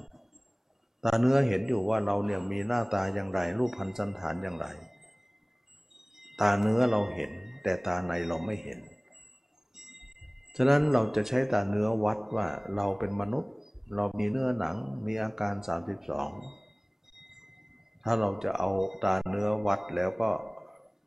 ตาเนื้อเห็นอยู่ว่าเราเนี่ยมีหน้าตาอย่างไร รูปพันธ์สันฐานอย่างไร ตาเนื้อเราเห็น แต่ตาในเราไม่เห็น ฉะนั้นเราจะใช้ตาเนื้อวัดว่าเราเป็นมนุษย์ เรามีเนื้อหนังมีอาการ 32 ถ้าเราจะเอาตาเนื้อวัดแล้วก็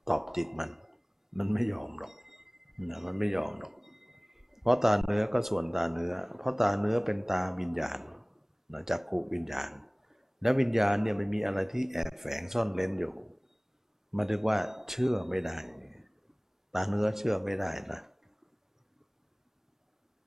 ตอบจิตมัน มันไม่ยอมหรอกนะมันไม่ยอมหรอก เพราะตาเนื้อก็ส่วนตาเนื้อ เพราะตาเนื้อเป็นตาวิญญาณนะจักขุวิญญาณ แล้ววิญญาณเนี่ยมันมีอะไรที่แอบแฝงซ่อนเล้นอยู่ มันเรียกว่าเชื่อไม่ได้ ตาเนื้อเชื่อไม่ได้นะ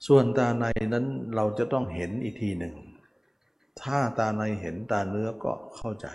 ส่วนตาในนั้นเราจะต้องเห็นอีกทีหนึ่ง ถ้าตาในเห็นตาเนื้อก็เข้าใจ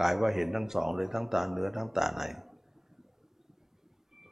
กลายว่าเห็นทั้งสองเลยทั้งตาเนื้อทั้งตาใน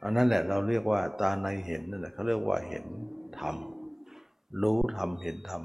อันนั้นแหละเราเรียกว่าตาในเห็นนั่นแหละเขาเรียกว่าเห็นธรรม รู้ธรรมเห็นธรรม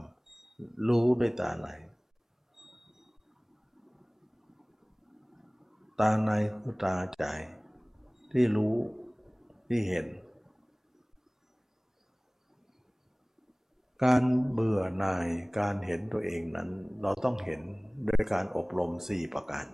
รู้ด้วยตาใน ตาในคือตาใจ ที่รู้ที่เห็น การเบื่อหน่ายการเห็นตัวเองนั้น เราต้องเห็นโดยการอบรมสี่ประการ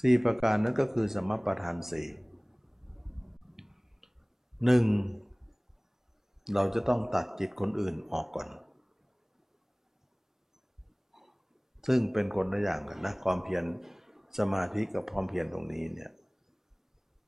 สี่ประการนั้นก็คือสมประทานสี่หนึ่งเราจะต้องตัดจิตคนอื่นออกก่อน ซึ่งเป็นคนละอย่างกันนะความเพียร สมาธิกับความเพียรตรงนี้เนี่ย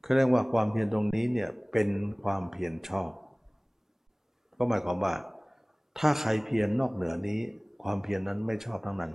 เขาเรียกว่าความเพียรตรงนี้เนี่ยเป็นความเพียรชอบ ก็หมายความว่า ถ้าใครเพียรนอกเหนือนี้ ความเพียรนนั้นไม่ชอบทั้งนั้น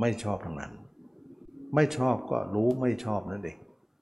ไม่ชอบทั้งนั้น ไม่ชอบก็รู้ไม่ชอบนั่นเอง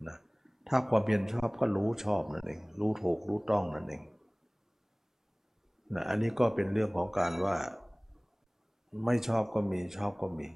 นะถ้าความเพียรชอบก็รู้ชอบนั่นเอง รู้ถูกรู้ต้องนั่นเองนะอันนี้ก็เป็นเรื่องของการว่า ไม่ชอบก็มีชอบก็มี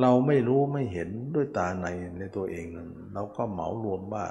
เราไม่รู้ไม่เห็นด้วยตาในในตัวเองนั้น เราก็เหมารวมว่า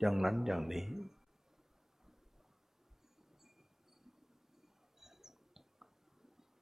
อย่างนั้นอย่างนี้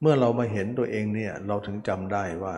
เมื่อเรามาเห็นตัวเองเนี่ย เราถึงจำได้ว่า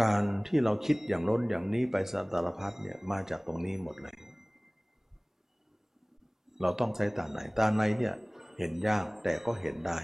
การที่เราคิดอย่างล้นอย่างนี้ไปสารพัดเนี่ยมาจากตรงนี้หมดเลย เราต้องใช้ตาไหนตาในเนี่ยเห็นยากแต่ก็เห็นได้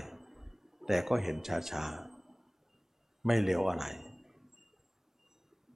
แต่ก็เห็นช้าๆ ไม่เร็วอะไร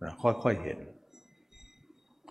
นะค่อยๆเห็น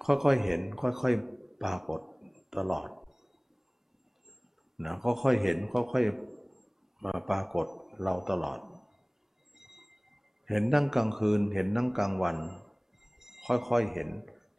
ค่อยๆเห็น ค่อยๆปรากฏตลอดนะค่อยๆเห็นค่อยๆมาปรากฏเราตลอด เห็นนั่งกลางคืนเห็นนั่งกลางวัน ค่อยๆเห็น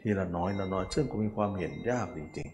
ทีละน้อยละน้อย ซึ่งก็มีความเห็นยากจริง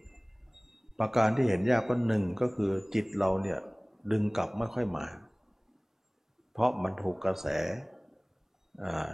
ๆ ประการที่เห็นยากก็หนึ่งก็คือจิตเราเนี่ยดึงกลับไม่ค่อยมา เพราะมันถูกกระแส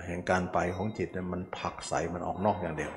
แห่งการไปของจิตเนี่ยมันผลักใสมันออกนอกอย่างเดียว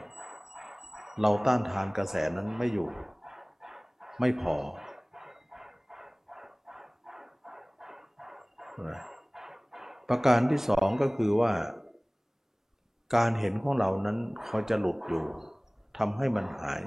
เราต้านทานกระแสนั้นไม่อยู่ ไม่พอ ประการที่สองก็คือว่า การเห็นของเรานั้นคอยจะหลุดอยู่ทำให้มันหาย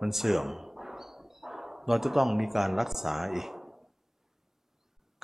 มันเสื่อม เราจะต้องมีการรักษาอีก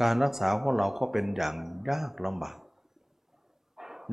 การรักษาของเราก็เป็นอย่างยากลำบาก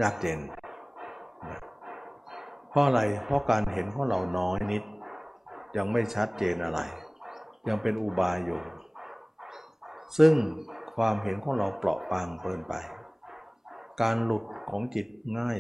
ยากเย็นเพราะอะไรเพราะการเห็นของเราน้อยนิด ยังไม่ชัดเจนอะไร ยังเป็นอุบายอยู่ ซึ่งความเห็นของเราเปราะบางเกินไป การหลุดของจิตง่าย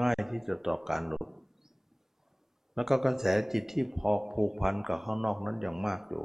ง่ายที่จะต่อการหลุด แล้วก็กระแสจิตที่พอผูกพันกับข้างนอกนั้นอย่างมากอยู่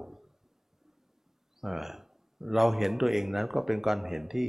เราเห็นตัวเองนั้นก็เป็นการเห็นที่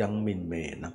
ยังมินเมนะ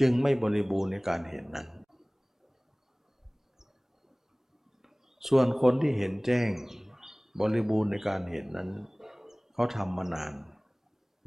จึงไม่บริบูรณ์ในการเห็นนั้น ส่วนคนที่เห็นแจ้งบริบูรณ์ในการเห็นนั้น เขาทำมานาน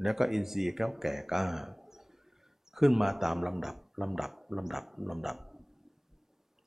แล้วก็อินทรีย์แก้วแก่กล้า ขึ้นมาตามลำดับลำดับลำดับลำดับ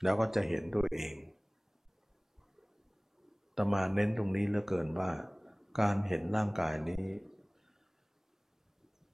แล้วก็จะเห็นตัวเอง ตมาเน้นตรงนี้เหลือเกินว่า การเห็นร่างกายนี้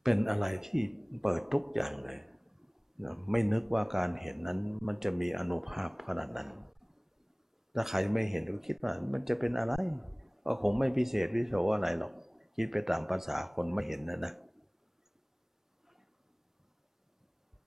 เป็นอะไรที่เปิดทุกอย่างเลยไม่นึกว่าการเห็นนั้นมันจะมีอนุภาพขนาดนั้น ถ้าใครไม่เห็นก็คิดว่ามันจะเป็นอะไร ก็คงไม่พิเศษวิโสอะไรหรอก คิดไปตามภาษาคนไม่เห็นนะนะ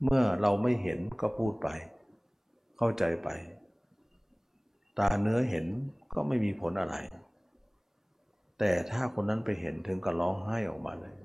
เมื่อเราไม่เห็นก็พูดไป เข้าใจไป ตาเนื้อเห็น ก็ไม่มีผลอะไร แต่ถ้าคนนั้นไปเห็นถึงกับร้องไห้ออกมาเลย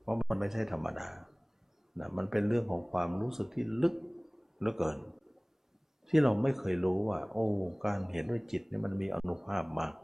เพราะมันไม่ใช่ธรรมดานะมันเป็นเรื่องของความรู้สึกที่ลึกเหลือเกิน ที่เราไม่เคยรู้ว่า โอ้ การเห็นด้วยจิตนี่มันมีอนุภาพมาก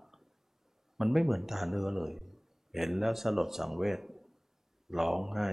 มันไม่เหมือนตาเนื้อเลย เห็นแล้วสลดสังเวชร้องไห้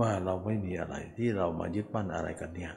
ว่าเราไม่มีอะไรที่เรามายึดมั่นอะไรกันเนี่ย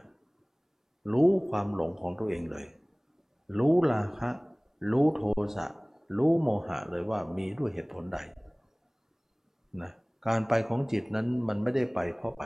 รู้ความหลงของตัวเองเลย รู้ราคะ รู้โทสะ รู้โมหะเลยว่ามีด้วยเหตุผลใดนะการไปของจิตนั้นมันไม่ได้ไปเพราะไป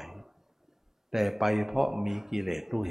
แต่ไปเพราะมีกิเลสด้วย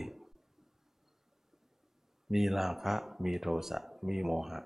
มีราคะ มีโทสะ มีโมหะ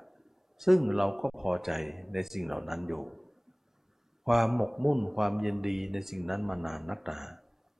ซึ่งเราก็พอใจในสิ่งเหล่านั้นอยู่ ความหมกมุ่นความเย็นดีในสิ่งนั้นมานานนักตา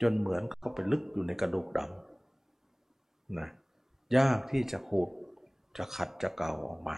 จนเหมือนเข้าไปลึกอยู่ในกระดูกดำนะยากที่จะขูด จะขัดจะเก่าออกมา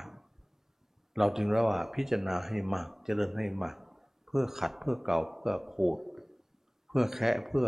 เราจึงระว่าพิจารณาให้มากเจริญให้มาก เพื่อขัดเพื่อเก่าเพื่อขูด เพื่อแคะเพื่อ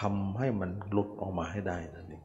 ทำให้มันหลุดออกมาให้ได้นั่นเอง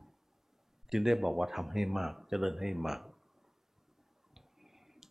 จึงได้บอกว่าทำให้มากเจริญให้มาก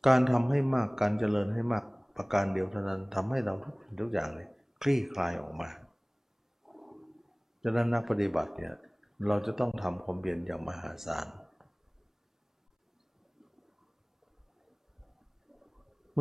การทำให้มากการเจริญให้มากประการเดียวเท่านั้นทำให้เราทุกสิ่งทุกอย่างเลยคลี่คลายออกมาดังนั้นนักปฏิบัติเนี่ยเราจะต้องทำความเพียรอย่างมหาศาล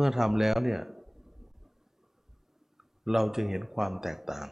มื่อทำแล้วเนี่ย เราจึงเห็นความแตกต่าง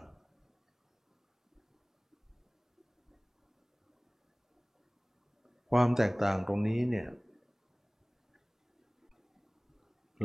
ความแตกต่างตรงนี้เนี่ย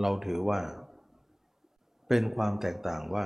เราถือว่า เป็นความแตกต่างว่า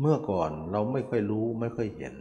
เมื่อก่อนเราไม่ค่อยรู้ไม่ค่อยเห็น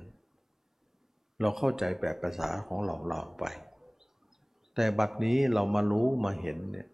เราเข้าใจแบบภาษาของเราเราไป แต่บัดนี้เรามารู้มาเห็นเนี่ย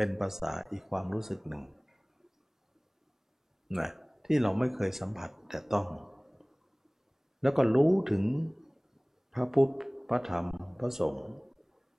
เป็นภาษาอีกความรู้สึกหนึ่งนะที่เราไม่เคยสัมผัสแต่ต้อง แล้วก็รู้ถึงพระพุทธพระธรรมพระสงฆ์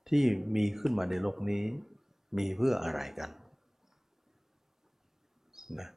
ที่มีขึ้นมาในโลกนี้มีเพื่ออะไรกันนะ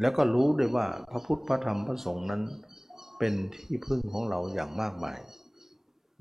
แล้วก็รู้ด้วยว่าพระพุทธพระธรรมพระสงฆ์นั้นเป็นที่พึ่งของเราอย่างมากมาย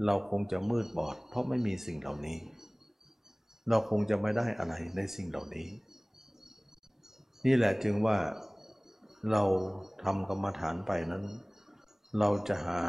เราคงจะมืดบอด เพราะไม่มีสิ่งเหล่านี้ เราคงจะไม่ได้อะไรในสิ่งเหล่านี้ นี่แหละจึงว่าเราทำกรรมฐานไปนั้น เราจะหา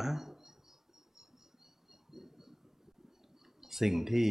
สิ่งที่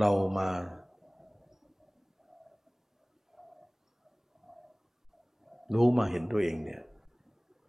เรามารู้มาเห็นตัวเองเนี่ย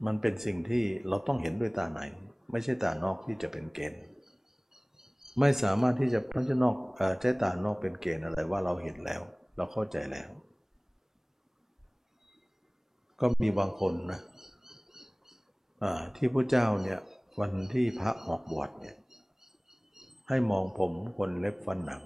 มันเป็นสิ่งที่เราต้องเห็นด้วยตาไหน ไม่ใช่ตานอกที่จะเป็นเกณฑ์ ไม่สามารถที่จะพระเจ้านอกใช้ตานอกเป็นเกณฑ์อะไรว่าเราเห็นแล้ว เราเข้าใจแล้ว ก็มีบางคนนะที่พระเจ้าเนี่ยวันที่พระออกบวชเนี่ยให้มองผมคนเล็บฟันหนัง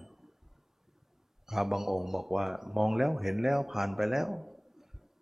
พระบางองค์บอกว่ามองแล้วเห็นแล้วผ่านไปแล้ว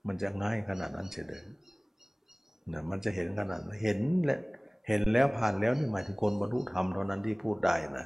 มันจะง่ายขนาดนั้นเฉยเลยนะมันจะเห็นขนาดเห็นและ เห็นแล้วผ่านแล้วนี่หมายถึงคนบรรลุธรรมเท่านั้นที่พูดได้นะ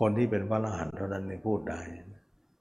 คนที่เป็นพระอรหันต์เท่านั้นที่พูดได้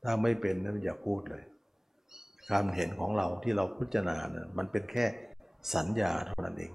ถ้าไม่เป็นนั้นอย่าพูดเลยการเห็นของเราที่เราพิจารณานะมันเป็นแค่สัญญาเท่านั้นเอง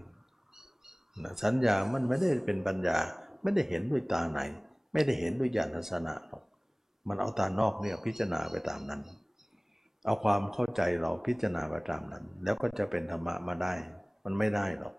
นะสัญญามันไม่ได้เป็นปัญญา ไม่ได้เห็นด้วยตาไหน ไม่ได้เห็นด้วยญาณทัศนะหรอกมันเอาตานอกเนี่ยพิจารณาไปตามนั้น เอาความเข้าใจเราพิจารณาประจำนั้น แล้วก็จะเป็นธรรมะมาได้ มันไม่ได้หรอก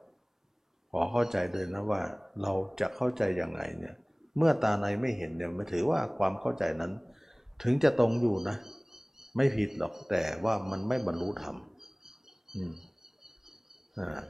ขอเข้าใจเลยนะว่าเราจะเข้าใจอยังไงเนี่ยเมื่อตาในไม่เห็นเนี่ยมันถือว่าความเข้าใจนั้น ถึงจะตรงอยู่นะ ไม่ผิดหรอกแต่ว่ามันไม่บรรลุธรรมอืมอ่า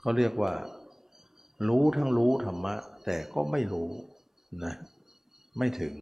เขาเรียกว่า รู้ทั้งรู้ธรรมะ แต่ก็ไม่รู้นะไม่ถึง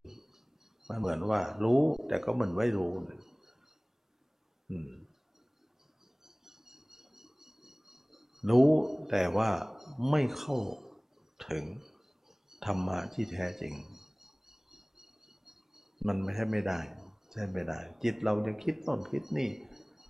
มันเหมือนว่า รู้แต่ก็เหมือนไม่รู้อืม รู้แต่ว่าไม่เข้าถึงธรรมะที่แท้จริง มันไม่ใช่ไม่ได้ ใช่ไม่ได้ จิตเราจะคิดต้นคิดนี่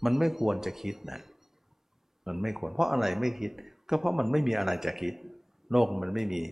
มันไม่ควรจะคิดนะมันไม่ควร เพราะอะไรไม่คิด ก็เพราะมันไม่มีอะไรจะคิด โลกมันไม่มี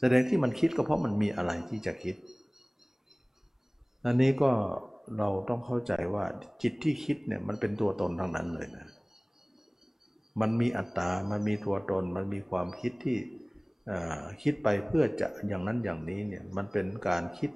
แสดงที่มันคิดก็เพราะมันมีอะไรที่จะคิดอันนี้ก็เราต้องเข้าใจว่าจิตที่คิดเนี่ยมันเป็นตัวตนทั้งนั้นเลยนะ มันมีอัตตา มันมีตัวตน มันมีความคิดที่คิดไปเพื่อจะอย่างนั้นอย่างนี้เนี่ยมันเป็นการคิด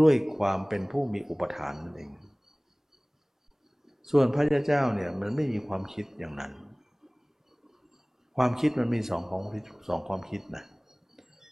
ด้วยความเป็นผู้มีอุปทานนั่นเอง ส่วนพระเจ้าเนี่ยมันไม่มีความคิดอย่างนั้น ความคิดมันมีสองของสองความคิดนะ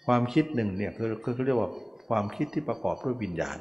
ความคิดหนึ่งเนี่ยคือคือเรียกว่าความคิดที่ประกอบด้วยวิญญาณ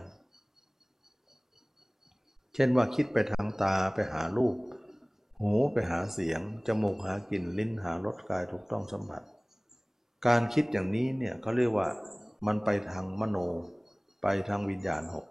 เช่นว่าคิดไปทางตาไปหารูป หูไปหาเสียง จมูกหากลิ่น ลิ้นหารสกายถูกต้องสัมผัส การคิดอย่างนี้เนี่ยเขาเรียกว่ามันไปทางมโน ไปทางวิญญาณหก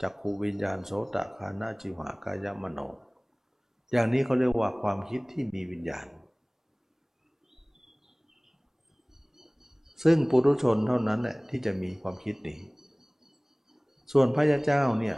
จักขูวิญญาณโสตคานาจิวหากายมโน อย่างนี้เขาเรียกว่าความคิดที่มีวิญญาณ ซึ่งปุถุชนเท่านั้นแหละที่จะมีความคิดนี้ ส่วนพระยาเจ้าเนี่ย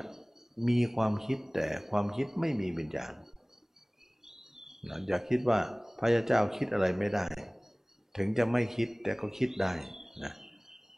มีความคิดแต่ความคิดไม่มีวิญญาณ นะอย่าคิดว่าพระยาเจ้าคิดอะไรไม่ได้ ถึงจะไม่คิดแต่ก็คิดได้นะ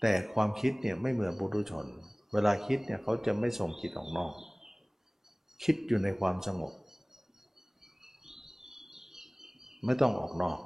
แต่ความคิดเนี่ยไม่เหมือนปุถุชน เวลาคิดเนี่ยเขาจะไม่ส่งจิตออกนอก คิดอยู่ในความสงบ ไม่ต้องออกนอก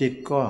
จิตก็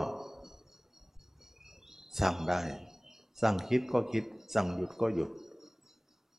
สั่งได้ สั่งคิดก็คิด สั่งหยุดก็หยุด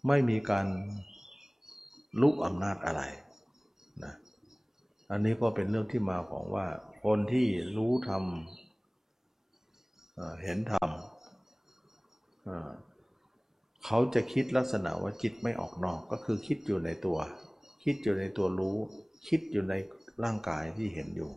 ไม่มีการลุกอำนาจอะไร อันนี้ก็เป็นเรื่องที่มาของว่า คนที่รู้ธรรมเห็นธรรมเขาจะคิดลักษณะว่าจิตไม่ออกนอกก็คือคิดอยู่ในตัว คิดอยู่ในตัวรู้ คิดอยู่ในร่างกายที่เห็นอยู่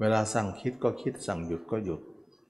เวลาสั่งคิดก็คิดสั่งหยุดก็หยุด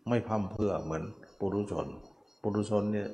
ไม่พั่มเพื่อเหมือนปุรุชน ปุรุชนเนี่ย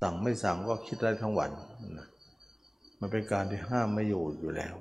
สั่งไม่สั่งก็คิดได้ทั้งวันนะมันเป็นการที่ห้ามไม่อยู่อยู่แล้ว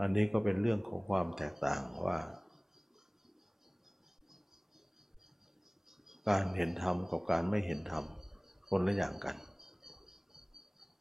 อันนี้ก็เป็นเรื่องของความแตกต่างว่า การเห็นธรรมกับการไม่เห็นธรรมคนละอย่างกัน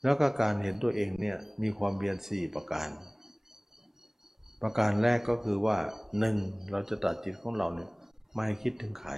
แล้วก็การเห็นตัวเองเนี่ยมีความเบียนสี่ประการ ประการแรกก็คือว่าหนึ่งเราจะตัดจิตของเราเนี่ยไม่คิดถึงใคร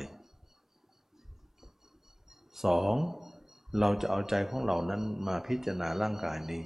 สองเราจะเอาใจของเรานั้นมาพิจารณาร่างกายนี้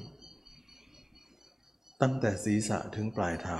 ตั้งแต่ศีรษะถึงปลายเท้า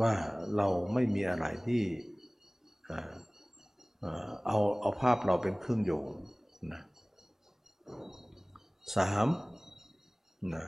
ว่าเราไม่มีอะไรที่เอาเอาภาพเราเป็นเครื่องโยงนะสามนะ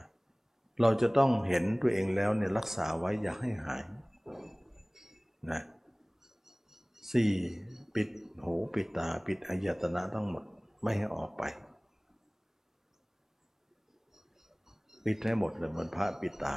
เราจะต้องเห็นตัวเองแล้วเนี่ยรักษาไว้อย่าให้หายนะสี่ปิดหูปิดตาปิดอายตนะทั้งหมดไม่ให้ออกไป ปิดให้หมดเลยเหมือนพระปิดตา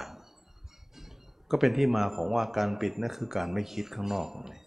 ก็เป็นที่มาของว่าการปิดนั่นคือการไม่คิดข้างนอกเลย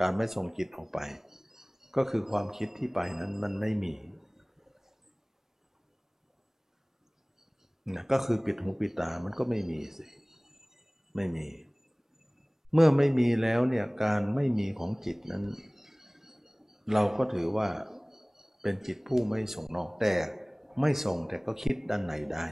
การไม่ส่งจิตออกไป ก็คือความคิดที่ไปนั้นมันไม่มีนะก็คือปิดหูปิดตามันก็ไม่มีสิไม่มี เมื่อไม่มีแล้วเนี่ยการไม่มีของจิตนั้น เราก็ถือว่าเป็นจิตผู้ไม่ส่งนอกแต่ไม่ส่งแต่ก็คิดด้านในได้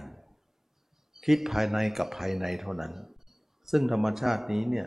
คิดภายในกับภายในเท่านั้น ซึ่งธรรมชาตินี้เนี่ย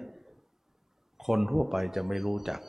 คนทั่วไปจะไม่รู้จัก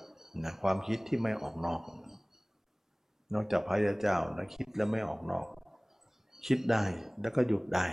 นะความคิดที่ไม่ออกนอก นอกจากพระยาเจ้านะคิดแล้วไม่ออกนอก คิดได้แล้วก็หยุดได้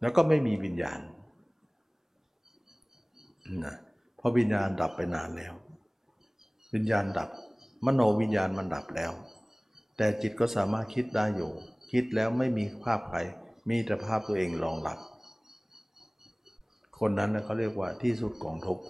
แล้วก็ไม่มีวิญญาณนะเพราะวิญญาณดับไปนานแล้ว วิญญาณดับ มโนวิญญาณมันดับแล้ว แต่จิตก็สามารถคิดได้อยู่ คิดแล้วไม่มีภาพใคร มีต่ภาพตัวเองรองรับ คนนั้นเขาเรียกว่าที่สุดของทุกข์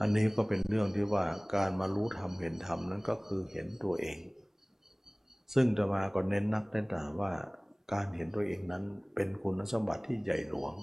อันนี้ก็เป็นเรื่องที่ว่าการมารู้ธรรมเห็นธรรมนั้นก็คือเห็นตัวเอง ซึ่งจะมาก็เน้นนักเน้นหนาว่าการเห็นตัวเองนั้นเป็นคุณสมบัติที่ใหญ่หลวง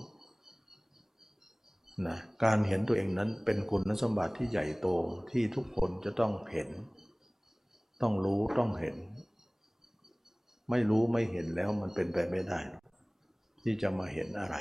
นะการเห็นตัวเองนั้นเป็นคุณสมบัติที่ใหญ่โตที่ทุกคนจะต้องเห็น ต้องรู้ต้องเห็น ไม่รู้ไม่เห็นแล้วมันเป็นไปไม่ได้ ที่จะมาเห็นอะไร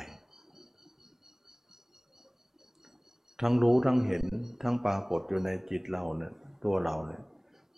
ทั้งรู้ทั้งเห็นทั้งปรากฏอยู่ในจิตเราเนี่ยตัวเราเนี่ย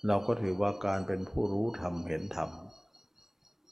เราก็ถือว่าการเป็นผู้รู้ธรรมเห็นธรรม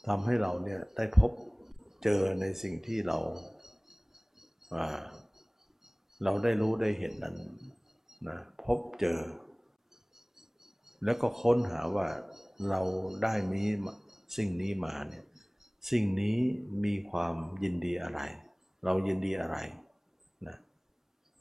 ทำให้เราเนี่ยได้พบเจอในสิ่งที่เรา เราได้รู้ได้เห็นนั้นนะพบเจอ แล้วก็ค้นหาว่าเราได้มีสิ่งนี้มาเนี่ยสิ่งนี้มีความยินดีอะไร เรายินดีอะไรนะ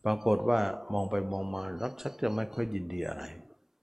ปรากฏว่ามองไปมองมารักชักจะไม่ค่อยยินดีอะไร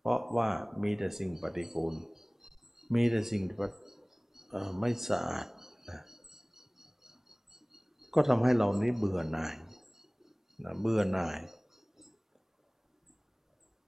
เพราะว่ามีแต่สิ่งปฏิกูล มีแต่สิ่งที่ไม่สะอาดนะก็ทำให้เรานี้เบื่อหน่าย นะเบื่อหน่าย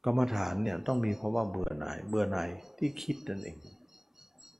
กรรมฐานเนี่ยต้องมีเพราะว่าเบื่อหน่าย เบื่อหน่ายที่คิดนั่นเอง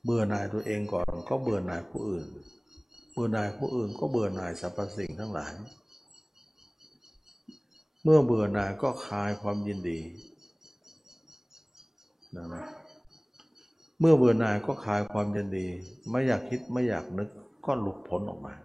เบื่อหน่ายตัวเองก่อนก็เบื่อหน่ายผู้อื่น เบื่อหน่ายผู้อื่นก็เบื่อหน่ายสรรพสิ่งทั้งหลาย เมื่อเบื่อหน่ายก็คลายความยินดีนะเมื่อเบื่อหน่ายก็คลายความยินดี ไม่อยากคิดไม่อยากนึกก็หลุดพ้นออกมา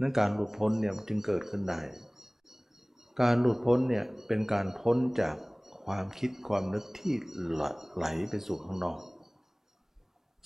นั้นการหลุดพ้นเนี่ยจึงเกิดขึ้นได้ การหลุดพ้นเนี่ยเป็นการพ้นจากความคิดความนึกที่ไหลไปสู่ข้างนอก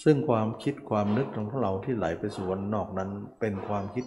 ซึ่งความคิดความนึกของพวกเราที่ไหลไปสู่วันนอกนั้น เป็นความคิด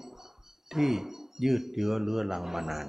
ที่ยืดเยื้อเลื้อรังมานาน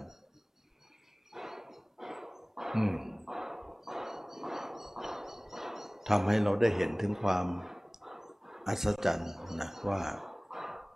อืมทำให้เราได้เห็นถึงความอัศจรรย์นะว่า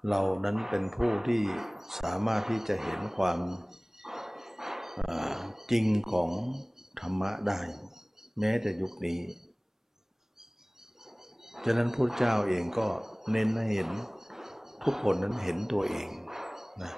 เรานั้นเป็นผู้ที่สามารถที่จะเห็นความ จริงของธรรมะได้ แม้แต่ยุคนี้ฉะนั้นพระเจ้าเองก็เน้นให้เห็นทุกคนนั้นเห็นตัวเองนะ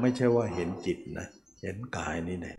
ไม่ใช่ว่าเห็นจิตนะเห็นกายนี่แหละ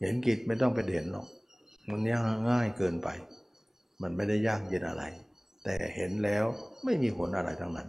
เห็นจิตไม่ต้องไปเห็นหรอก มันยากง่ายเกินไป มันไม่ได้ยากเย็นอะไร แต่เห็นแล้วไม่มีผลอะไรทั้งนั้น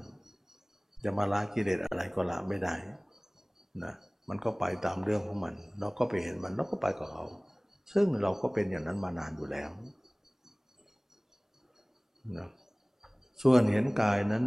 จะมาละกิเลสอะไรก็ละไม่ได้นะ มันก็ไปตามเรื่องของมัน เราก็ไปเห็นมันเราก็ไปกับเขา ซึ่งเราก็เป็นอย่างนั้นมานานอยู่แล้วนะส่วนเห็นกายนั้น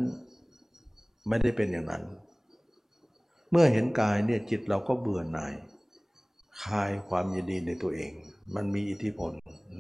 ไม่ได้เป็นอย่างนั้น เมื่อเห็นกายเนี่ยจิตเราก็เบื่อหน่ายคลายความยินดีในตัวเอง มันมีอิทธิพล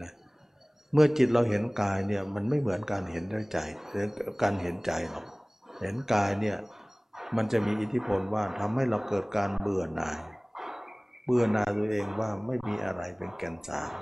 นะเมื่อจิตเราเห็นกายเนี่ยมันไม่เหมือนการเห็นด้วยใจการเห็นใจหรอกเห็นกายเนี่ย มันจะมีอิทธิพลว่าทำให้เราเกิดการเบื่อหน่าย เบื่อหน่ายตัวเองว่าไม่มีอะไรเป็นแก่นสาร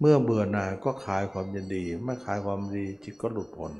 เมื่อเบื่อหน่ายก็คลายความยินดี ไม่คลายความดีจิตก็หลุดพ้น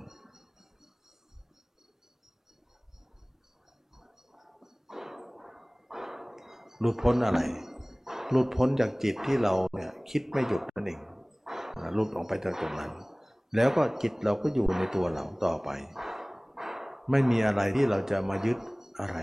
หลุดพ้นอะไร หลุดพ้นจากจิตที่เราเนี่ยคิดไม่หยุดนั่นเองหลุดออกไปจากตรงนั้น แล้วก็จิตเราก็อยู่ในตัวเราต่อไป ไม่มีอะไรที่เราจะมายึดอะไร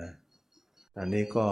นะอันนี้ก็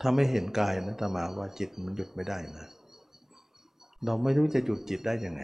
ถ้าไม่เห็นกายนะตมาว่าจิตมันหยุดไม่ได้นะ เราไม่รู้จะหยุดจิตได้ยังไง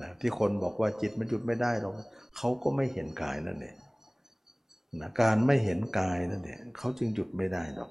นะที่คนบอกว่าจิตมันหยุดไม่ได้หรอกเขาก็ไม่เห็นกายนั่นเองนะการไม่เห็นกายนั่นเนี่ยเขาจึงหยุดไม่ได้หรอก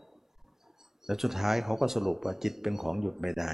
แล้วสุดท้ายเขาก็สรุปว่าจิตเป็นของหยุดไม่ได้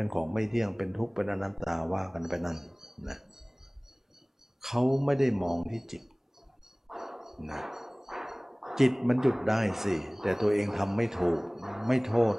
เป็นของไม่เที่ยงเป็นทุกข์เป็นอนัตตาว่ากันไปนั่นนะเขาไม่ได้มองที่จิตนะจิตมันหยุดได้สิ แต่ตัวเองทำไม่ถูก ไม่โทษ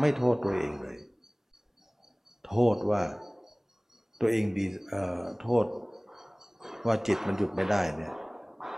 ไม่โทษตัวเองเลย โทษว่าตัวเองดีเอ่อโทษว่าจิตมันหยุดไม่ได้เนี่ย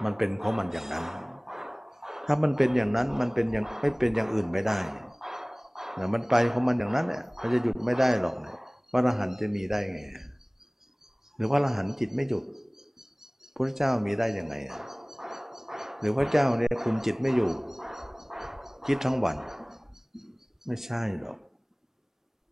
มันเป็นของมันอย่างนั้น ถ้ามันเป็นอย่างนั้นมันเป็นอย่างไม่เป็นอย่างอื่นไม่ได้ นะมันไปของมันอย่างนั้นเนี่ยมันจะหยุดไม่ได้หรอกพระอรหันต์จะมีได้ไง หรือพระอรหันต์จิตไม่หยุดพระเจ้ามีได้ยังไง หรือพระเจ้าเนี่ยคุมจิตไม่อยู่ คิดทั้งวัน ไม่ใช่หรอก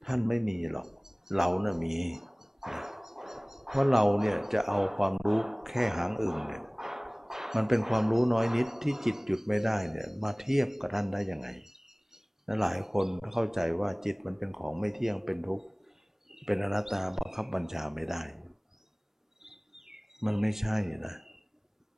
ท่านไม่มีหรอก เราน่ะมี เพราะเราเนี่ยจะเอาความรู้แค่หางอึ่งเนี่ยมันเป็นความรู้น้อยนิดที่จิตหยุดไม่ได้เนี่ยมาเทียบกับท่านได้ยังไง หลายคนเข้าใจว่าจิตมันเป็นของไม่เที่ยงเป็นทุกข์เป็นอนัตตาบังคับบัญชาไม่ได้ มันไม่ใช่นะ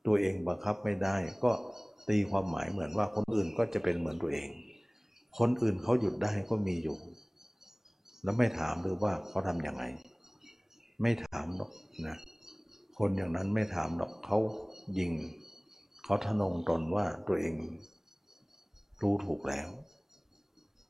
ตัวเองบังคับไม่ได้ ก็ตีความหมายเหมือนว่าคนอื่นก็จะเป็นเหมือนตัวเอง คนอื่นเขาหยุดได้ก็มีอยู่ แล้วไม่ถามหรือว่าเขาทำยังไง ไม่ถามหรอกนะคนอย่างนั้นไม่ถามหรอกเขายิง เขาทะนงตนว่าตัวเองรู้ถูกแล้ว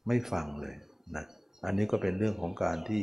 ไม่ฟังเลยนะอันนี้ก็เป็นเรื่องของการที่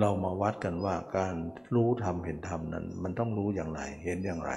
เรามาวัดกันว่าการรู้ธรรมเห็นธรรมนั้น มันต้องรู้อย่างไรเห็นอย่างไร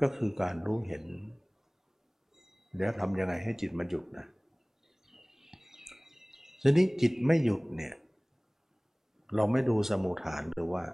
ก็คือการรู้เห็น แล้วทำยังไงให้จิตมันหยุดนะทีนี้จิตไม่หยุดเนี่ยเราไม่ดูสมุทฐานหรือว่า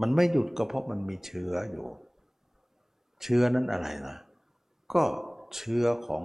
มันไม่หยุดก็เพราะมันมีเชื้ออยู่ เชื้อนั้นอะไรล่ะก็เชื้อของ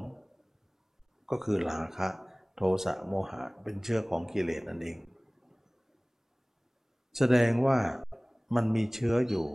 ก็คือราคะโทสะโมหะเป็นเชื้อของกิเลสนั่นเอง แสดงว่ามันมีเชื้ออยู่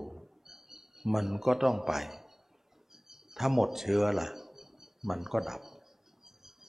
มันก็ต้องไป ถ้าหมดเชื้อล่ะ มันก็ดับ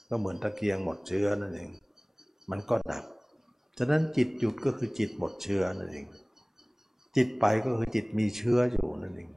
ก็เหมือนตะเกียงหมดเชื้อนั่นเอง มันก็ดับ ฉะนั้นจิตหยุดก็คือจิตหมดเชื้อนั่นเอง จิตไปก็คือจิตมีเชื้ออยู่นั่นเอง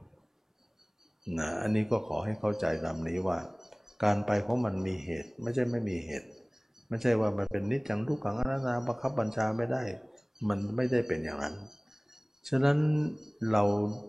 นะอันนี้ก็ขอให้เข้าใจตามนี้ว่า การไปของมันมีเหตุ ไม่ใช่ไม่มีเหตุ ไม่ใช่ว่ามันเป็นนิจจังทุกขังอนัตตาบังคับบัญชาไม่ได้ มันไม่ได้เป็นอย่างนั้น ฉะนั้นเรา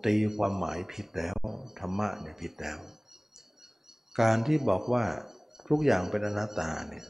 ตีความหมายผิดแล้วธรรมะเนี่ยผิดแล้ว การที่บอกว่าทุกอย่างเป็นอนัตตาเนี่ย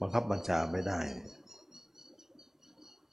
บังคับบัญชาไม่ได้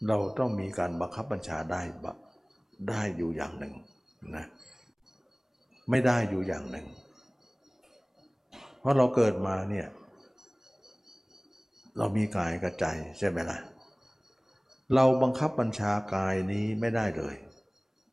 เราต้องมีการบังคับบัญชาได้ได้อยู่อย่างหนึ่งนะไม่ได้อยู่อย่างหนึ่ง ราะเราเกิดมาเนี่ย เรามีกายกับใจใช่ไหมล่ะ เราบังคับบัญชากายนี้ไม่ได้เลย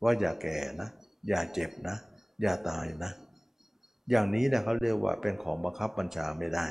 ว่าอย่าแก่นะ อย่าเจ็บนะ อย่าตายนะ อย่างนี้แหละเขาเรียกว่าเป็นของบังคับบัญชาไม่ได้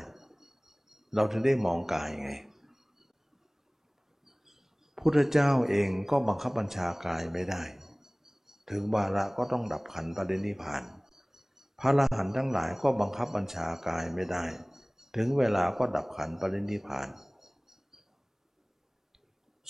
เราถึงได้มองกายไงพุทธเจ้าเองก็บังคับบัญชากายไม่ได้ ถึงวาระก็ต้องดับขันธ์ปรินิพพาน พระอรหันต์ทั้งหลายก็บังคับบัญชากายไม่ได้ ถึงเวลาก็ดับขันปรินิพาน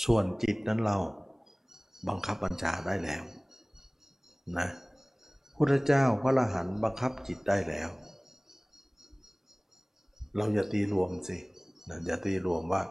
ส่วนจิตนั้นเราบังคับบัญชาได้แล้วนะพุทธเจ้าพระอรหันต์บังคับจิตได้แล้ว เราอย่าตีรวมสินะอย่าตีรวมว่า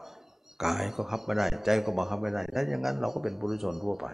กายก็คับไม่ได้ ใจก็บังคับไม่ได้ ถ้าอย่างนั้นเราก็เป็นปุถุษชนทั่วไป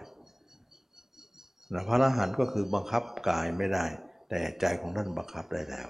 นะพระอรหันต์ก็คือบังคับกายไม่ได้ แต่ใจของท่านบังคับได้แล้ว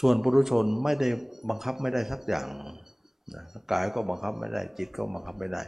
ส่วนปุถุชนไม่ได้บังคับไม่ได้สักอย่างนะกายก็บังคับไม่ได้ จิตก็บังคับไม่ได้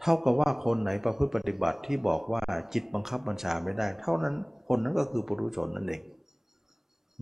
เท่ากับว่าคนไหนประพฤติปฏิบัติที่บอกว่าจิตบังคับบัญชาไม่ได้ เท่านั้นคนนั้นก็คือปุถุชนนั่นเอง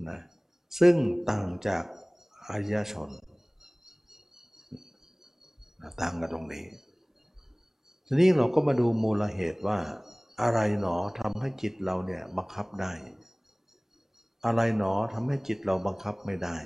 นะซึ่งต่างจากอริยชนต่างกันตรงนี้ ทีนี้เราก็มาดูมูลเหตุว่า อะไรหนอทำให้จิตเราเนี่ยบังคับได้ อะไรหนอทำให้จิตเราบังคับไม่ได้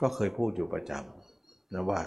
ก็เคยพูดอยู่ประจำนะว่า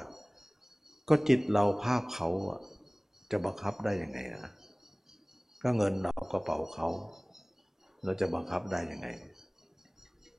ก็จิตเราภาพเขาอะจะบังคับได้ยังไงนะก็เงินเรากระเป๋าเขา เราจะบังคับได้ยังไง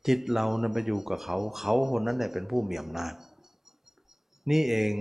จิตเรานั้นไปอยู่กับเขา เขาคนนั้นแหละเป็นผู้มีอำนาจ นี่เอง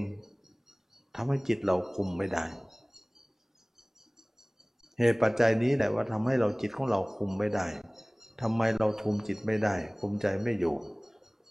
ทำให้จิตเราคุมไม่ได้ เหตุปัจจัยนี้แหละว่าทำให้เราจิตของเราคุมไม่ได้ทำไมเราคุมจิตไม่ได้ คุมใจไม่อยู่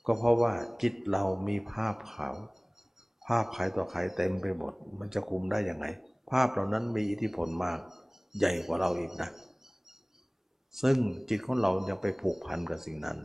ก็เพราะว่าจิตเรามีภาพขาว ภาพใครต่อใครเต็มไปหมด มันจะคุมได้ยังไง ภาพเหล่านั้นมีอิทธิพลมาก ใหญ่กว่าเราอีกนะ ซึ่งจิตของเรายังไปผูกพันกับสิ่งนั้น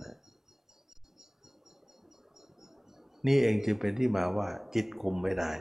นี่เองจึงเป็นที่มาว่าจิตคุมไม่ได้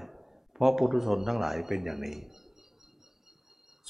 เพราะปุถุชนทั้งหลายเป็นอย่างนี้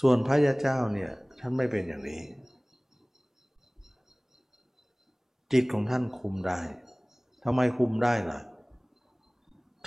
ส่วนพระยาเจ้าเนี่ยท่านไม่เป็นอย่างนี้ จิตของท่านคุมได้ทำไมคุมได้ล่ะ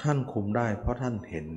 ท่านคุมได้ เพราะท่านเห็น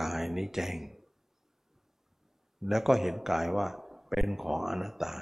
กายนี้แจ้ง แล้วก็เห็นกายว่าเป็นของอนัตตา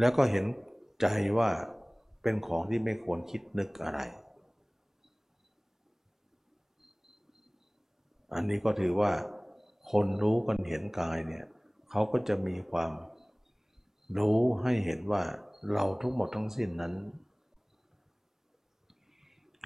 แล้วก็เห็นใจว่าเป็นของที่ไม่ควรคิดนึกอะไร อันนี้ก็ถือว่าคนรู้กันเห็นกายเนี่ยเขาก็จะมีความรู้ให้เห็นว่าเราทุกหมดทั้งสิ้นนั้น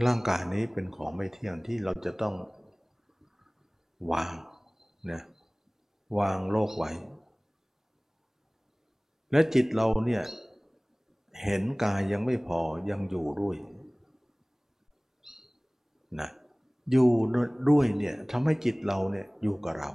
ร่างกายนี้เป็นของไม่เที่ยงที่เราจะต้องวางนะวางโลกไว้ และจิตเราเนี่ยเห็นกายยังไม่พอยังอยู่ด้วยนะ อยู่ด้วยเนี่ยทำให้จิตเราเนี่ยอยู่กับเรา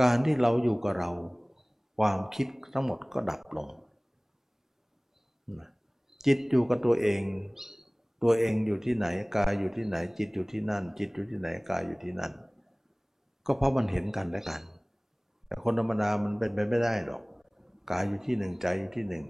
การที่เราอยู่กับเรา ความคิดทั้งหมดก็ดับลง จิตอยู่กับตัวเอง ตัวเองอยู่ที่ไหนกายอยู่ที่ไหน จิตอยู่ที่นั่น จิตอยู่ที่ไหนกายอยู่ที่นั่น ก็เพราะมันเห็นกันและกัน แต่คนธรรมดามันเป็นไปไม่ได้หรอกกายอยู่ที่หนึ่งใจอยู่ที่หนึ่ง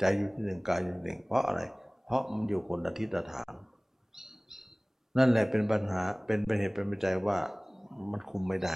ใจอยู่ที่หนึ่งกายอยู่ที่หนึ่งเพราะอะไร เพราะมันอยู่คนละทิศทาง นั่นแหละเป็นปัญหาเป็นเป็นเหตุเป็นปัจจัยว่ามันคุมไม่ได้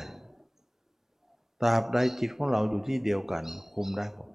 ตราบใดจิตของเราอยู่ที่เดียวกัน คุมได้หมด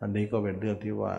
อันนี้ก็เป็นเรื่องที่ว่า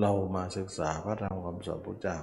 เรามาศึกษาพระธรรมคำสอนพระเจ้า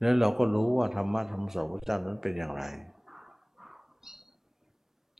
แล้วเราก็รู้ว่าธรรมะธรรมสอนพระเจ้านั้นเป็นอย่างไร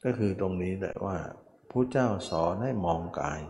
ก็คือตรงนี้แหละว่า พระเจ้าสอนให้มองกาย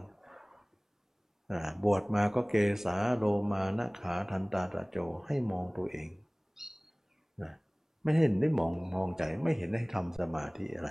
บวชมาก็เกสาโลมานะขาทันตาตาโจให้มองตัวเองนะไม่เห็นได้มองมองใจไม่เห็นได้ทำสมาธิอะไร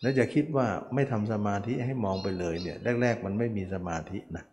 แล้วจะคิดว่าไม่ทำสมาธิให้มองไปเลยเนี่ยแรก ๆ มันไม่มีสมาธินะ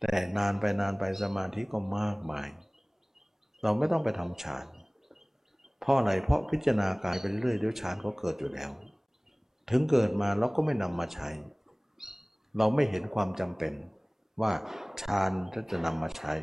แต่นานไปนานไปสมาธิก็มากมาย เราไม่ต้องไปทำฌานเพราะอะไรเพราะพิจารณากายไปเรื่อยเดี๋ยวฌานเขาเกิดอยู่แล้ว ถึงเกิดมาเราก็ไม่นำมาใช้ เราไม่เห็นความจำเป็นว่าฌานจะนำมาใช้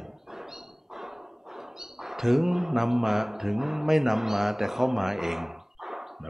ถึงนำมาถึงไม่นำมาแต่เขามาเอง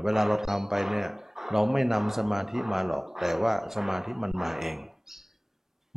เวลาเราทำไปเนี่ยเราไม่นำสมาธิมาหรอก แต่ว่าสมาธิมันมาเอง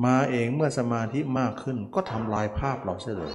มาเองเมื่อสมาธิมากขึ้นก็ทำลายภาพเราเสียเลย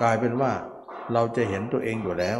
กลายเป็นว่าเราจะเห็นตัวเองอยู่แล้ว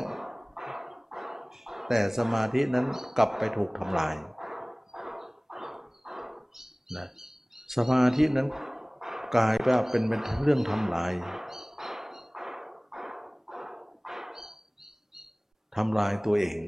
แต่สมาธินั้นกลับไปถูกทำลายนะสมาธินั้นกลายเป็นเป็นเรื่องทำลายทำลายตัวเอง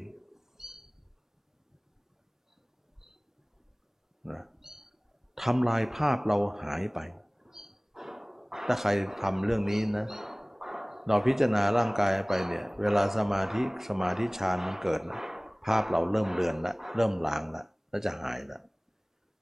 นะทำลายภาพเราหายไป ถ้าใครทำเรื่องนี้นะ เราพิจารณาร่างกายไปเนี่ยเวลาสมาธิสมาธิฌานมันเกิดนะภาพเราเริ่มเลือนละเริ่มลางละแล้วจะหายละ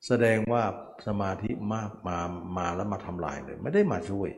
แสดงว่าสมาธิมากมามาแล้วมาทำลายเลย ไม่ได้มาช่วย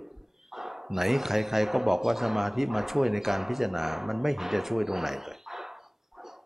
ไหนใครๆก็บอกว่าสมาธิมาช่วยในการพิจารณา มันไม่เห็นจะช่วยตรงไหนเลย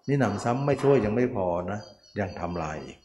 นี่หนำซ้ำไม่ช่วยยังไม่พอนะ ยังทำลายอีก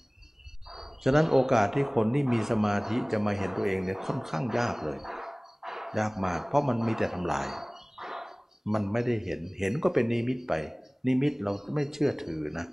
ฉะนั้นโอกาสที่คนที่มีสมาธิจะมาเห็นตัวเองเนี่ยค่อนข้างยากเลย ยากมาก เพราะมันมีแต่ทำลาย มันไม่ได้เห็นเห็นก็เป็นนิมิตไป นิมิตเราไม่เชื่อถือนะ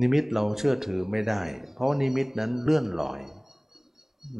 นิมิตเราเชื่อถือไม่ได้ เพราะนิมิตนั้นเลื่อนลอย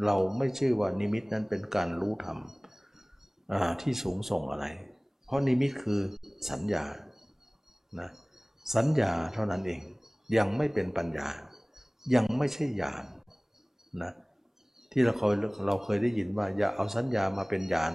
เราไม่ชื่อว่านิมิตนั้นเป็นการรู้ธรรมที่สูงส่งอะไร เพราะนิมิตคือสัญญานะสัญญาเท่านั้นเองยังไม่เป็นปัญญา ยังไม่ใช่ญาณนะ ที่เราเคยเราเคยได้ยินว่า อย่าเอาสัญญามาเป็นญาณ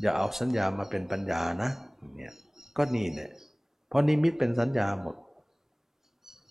อย่าเอาสัญญามาเป็นปัญญานะเนี่ยก็นี่เนี่ยเพราะนิมิตเป็นสัญญาหมด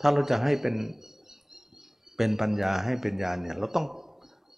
ถ้าเราจะให้เป็นเป็นปัญญาให้เป็นญาณเนี่ยเราต้อง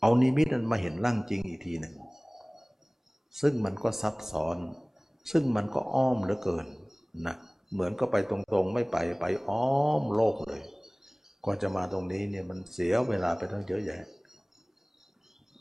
เอานิมิตนั้นมาเห็นร่างจริงอีกทีหนึ่งซึ่งมันก็ซับซ้อน ซึ่งมันก็อ้อมเหลือเกินนะเหมือนก็ไปตรงๆ ไม่ไปไปอ้อมโลกเลยกว่าจะมาตรงนี้เนี่ยมันเสียเวลาไปทั้งเยอะแยะ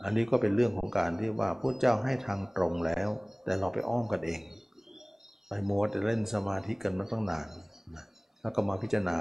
อันนี้ก็เป็นเรื่องของการที่ว่าพระเจ้าให้ทางตรงแล้ว แต่เราไปอ้อมกันเอง ไปมัวแต่เล่นสมาธิกันมาตั้งนานนะแล้วก็มาพิจารณา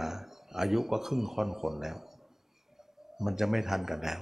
อายุก็ครึ่งค่อนคนแล้ว มันจะไม่ทันกันแล้ว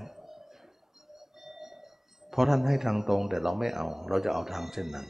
เพราะท่านให้ทางตรงแต่เราไม่เอา เราจะเอาทางเช่นนั้น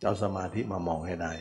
จะเอาสมาธิมามองให้ได้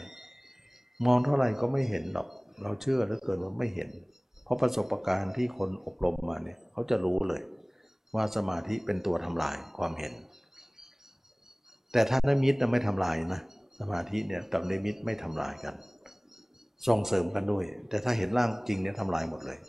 มองเท่าไหร่ก็ไม่เห็นหรอก เราเชื่อเหลือเกินว่าไม่เห็น เพราะประสบการณ์ที่คนอบรมมาเนี่ยเขาจะรู้เลย ว่าสมาธิเป็นตัวทำลายความเห็น แต่ถ้านิมิตไม่ทำลายนะสมาธิเนี่ยกับนิมิตไม่ทำลายกัน ส่งเสริมกันด้วย แต่ถ้าเห็นร่างจริงเนี่ยทำลายหมดเลย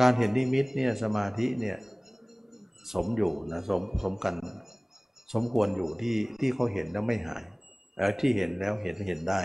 การเห็นนิมิตเนี่ยสมาธิเนี่ยสมอยู่นะสมสมกันสมควรอยู่ที่ที่เขาเห็นแล้วไม่หายเออที่เห็นแล้วเห็นเห็นได้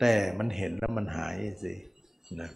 แต่มันเห็นแล้วมันหายสินะ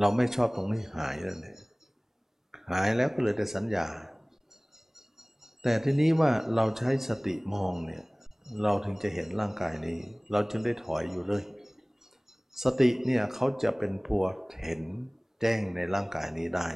เราไม่ชอบตรงนี้หายแล้วเนี่ย หายแล้วก็เหลยแต่สัญญา แต่ทีนี้ว่าเราใช้สติมองเนี่ยเราถึงจะเห็นร่างกายนี้ เราจึงได้ถอยอยู่เลย สติเนี่ยเขาจะเป็นตัวเห็นแจ้งในร่างกายนี้ได้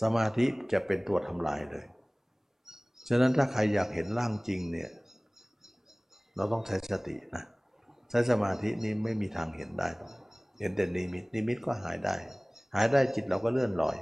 สมาธิจะเป็นตัวทำลายเลย ฉะนั้นถ้าใครอยากเห็นร่างจริงเนี่ยเราต้องใช้สตินะใช้สมาธินี้ไม่มีทางเห็นได้หรอกเห็นแต่นิมิตนิมิตก็หายได้ หายได้จิตเราก็เลื่อนลอย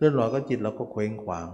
เลื่อนลอยก็จิตเราก็เคว้งขวาง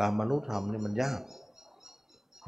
การบรรลุธรรมนี่มันยาก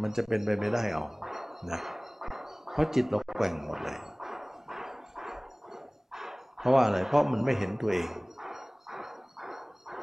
มันจะเป็นไปไม่ได้ออกนะเพราะจิตเราแกว่งหมดเลย เพราะว่าอะไรเพราะมันไม่เห็นตัวเอง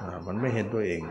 อมันไม่เห็นตัวเอง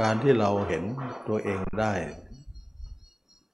การที่เราเห็นตัวเองได้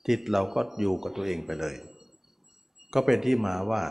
จิตเราก็อยู่กับตัวเองไปเลย ก็เป็นที่มาว่า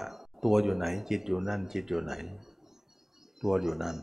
ตัวอยู่ไหน จิตอยู่นั่น จิตอยู่ไหน ตัวอยู่นั่น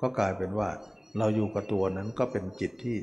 ก็กลายเป็นว่า เราอยู่กับตัวนั้นก็เป็นจิตที่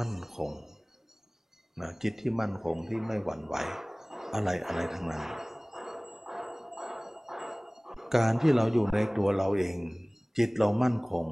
มั่นคงนะจิตที่มั่นคงที่ไม่หวั่นไหวอะไรอะไรทั้งนั้น การที่เราอยู่ในตัวเราเอง จิตเรามั่นคง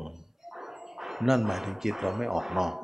นั่นหมายถึงจิตเราไม่ออกนอก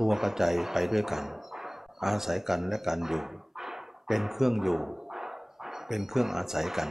ตัวกระใจไปด้วยกัน อาศัยกันและกันอยู่ เป็นเครื่องอยู่ เป็นเครื่องอาศัยกัน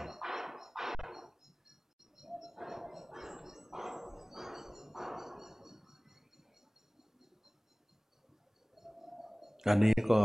อันนี้ก็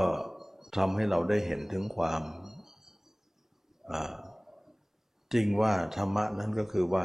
ทำให้เราได้เห็นถึงความจริงว่าธรรมะนั้นก็คือว่า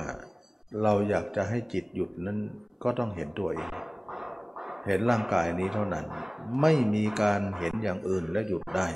เราอยากจะให้จิตหยุดนั้น ก็ต้องเห็นตัวเอง เห็นร่างกายนี้เท่านั้น ไม่มีการเห็นอย่างอื่นและหยุดได้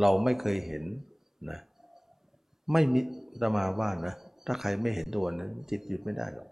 เราไม่เคยเห็นนะ ไม่มิตมาว่านะ ถ้าใครไม่เห็นตัวนั้น จิตหยุดไม่ได้หรอก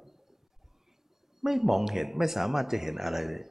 ไม่มองเห็นไม่สามารถจะเห็นอะไรเลย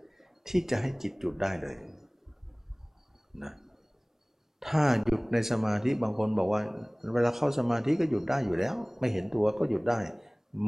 ที่จะให้จิตหยุดได้เลยนะถ้าหยุดในสมาธิบางคนบอกว่า เวลาเข้าสมาธิก็หยุดได้อยู่แล้ว ไม่เห็นตัวก็หยุดได้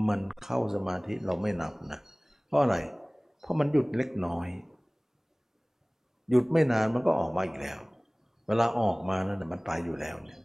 มันเข้าสมาธิเราไม่นับนะ เพราะอะไร เพราะมันหยุดเล็กน้อย หยุดไม่นานมันก็ออกมาอีกแล้ว เวลาออกมานั่นมันไปอยู่แล้วเนี่ย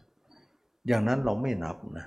อย่างนั้นเราไม่นับนะ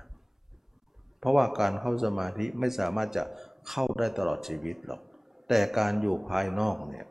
เพราะว่าการเข้าสมาธิไม่สามารถจะเข้าได้ตลอดชีวิตหรอก แต่การอยู่ภายนอกเนี่ย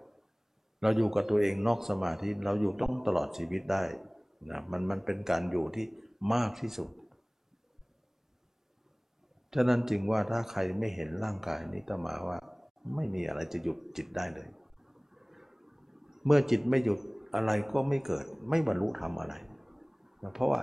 เราอยู่กับตัวเองนอกสมาธิเราอยู่ต้องตลอดชีวิตได้นะ มันมันเป็นการอยู่ที่มากที่สุด ฉะนั้นจึงว่าถ้าใครไม่เห็นร่างกายนี้ตมาว่า ไม่มีอะไรจะหยุดจิตได้เลย เมื่อจิตไม่หยุดอะไรก็ไม่เกิด ไม่บรรลุธรรมอะไร เพราะว่า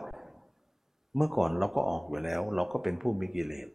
เมื่อก่อนเราก็ออกอยู่แล้ว เราก็เป็นผู้มีกิเลส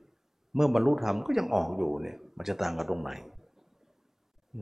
เมื่อบรรลุธรรมก็ยังออกอยู่เนี่ย มันจะต่างกันตรงไหน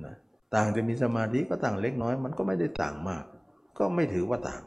นะต่างจะมีสมาธิก็ต่างเล็กน้อย มันก็ไม่ได้ต่างมาก ก็ไม่ถือว่าต่าง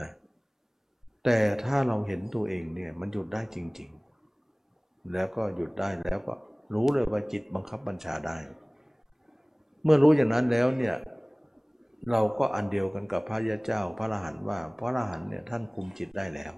นะแต่ถ้าเราเห็นตัวเองเนี่ยมันหยุดได้จริง แล้วก็หยุดได้แล้วก็รู้เลยว่าจิตบังคับบัญชาได้ เมื่อรู้อย่างนั้นแล้วเนี่ยเราก็อันเดียวกันกับพระยาเจ้า พระอรหันต์ว่า พระอรหันต์เนี่ยท่านคุมจิตได้แล้ว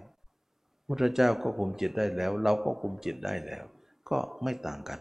พุทธเจ้าก็คุมจิตได้แล้ว เราก็คุมจิตได้แล้ว ก็ไม่ต่างกัน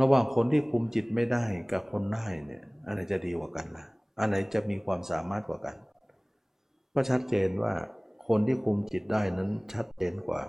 ระหว่างคนที่คุมจิตไม่ได้กับคนได้เนี่ยอะไรจะดีกว่ากันล่ะอันไหนจะมีความสามารถกว่ากัน ก็ชัดเจนว่าคนที่คุมจิตได้นั้นชัดเจนกว่า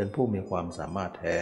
เป็นผู้มีความสามารถแท้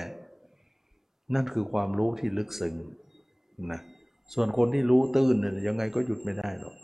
นั่นคือความรู้ที่ลึกซึ้งนะส่วนคนที่รู้ตื้นเนี่ยยังไงก็หยุดไม่ได้หรอก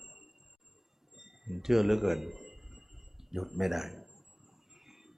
เชื่อเหลือเกิน หยุดไม่ได้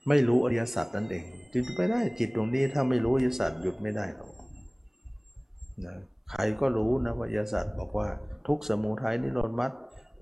ไม่รู้อริยสัจนั่นเองหยุดไม่ได้จิตตรงนี้ถ้าไม่รู้อริยสัจหยุดไม่ได้หรอกนะใครก็รู้นะว่าอริยสัจบอกว่าทุกสมุทัยนิโรธมรรค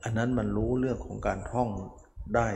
อันนั้นมันรู้เรื่องของการท่องได้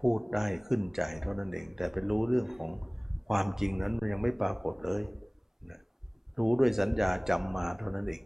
พูดได้ขึ้นใจเท่านั้นเอง แต่เป็นรู้เรื่องของ ความจริงนั้นมันยังไม่ปรากฏเลยนะรู้ด้วยสัญญาจำมาเท่านั้นเอง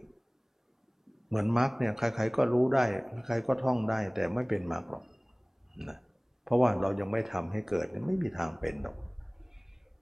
เหมือนมรรคเนี่ยใครๆก็รู้ได้ใครก็ท่องได้แต่ไม่เป็นมรรคหรอกนะเพราะว่าเรายังไม่ทำให้เกิดไม่มีทางเป็นหรอก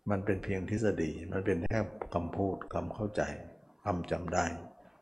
มันเป็นเพียงทฤษฎี มันเป็นแค่คำพูดคำเข้าใจคำจำได้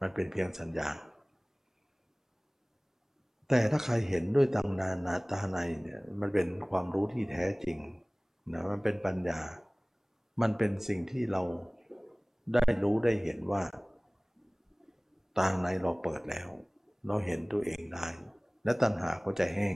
มันเป็นเพียงสัญญา แต่ถ้าใครเห็นด้วยตังนานาตาในเนี่ยมันเป็นความรู้ที่แท้จริงนะมันเป็นปัญญา มันเป็นสิ่งที่เราได้รู้ได้เห็นว่าตาในเราเปิดแล้ว เราเห็นตัวเองได้ และตัณหาก็จะแห้ง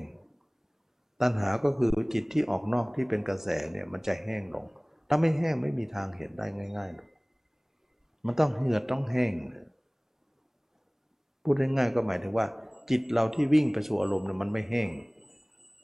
ตัณหาก็คือจิตที่ออกนอกที่เป็นกระแสเนี่ยมันจะแห้งลง ถ้าไม่แห้งไม่มีทางเห็นได้ง่ายๆ มันต้องเหือดต้องแห้ง พูดง่ายๆก็หมายถึงว่า จิตเราที่วิ่งไปสู่อารมณ์เนี่ยมันไม่แห้ง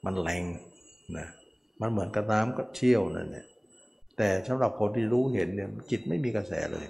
มันแรงนะ มันเหมือนกับน้ำก็เชี่ยวนั่นแหละ แต่สำหรับคนที่รู้เห็นเนี่ยจิตไม่มีกระแสเลย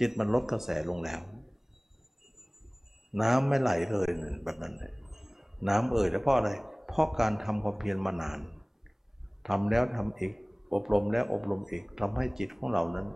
จิตมันลดกระแสลงแล้ว น้ำไม่ไหลเลยแบบนั้นเลยน้ำเอ่ยแล้วเพราะอะไร เพราะการทำความเพียรมานานทำแล้วทำอีก อบรมแล้วอบรมอีกทำให้จิตของเรานั้น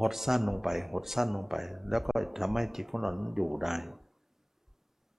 หดสั้นลงไป หดสั้นลงไป แล้วก็ทำให้จิตของเราอยู่ได้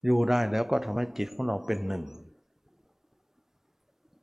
อยู่ได้แล้วก็ทำให้จิตของเราเป็นหนึ่ง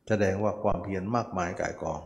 แสดงว่าความเพียรมากมายกายกอง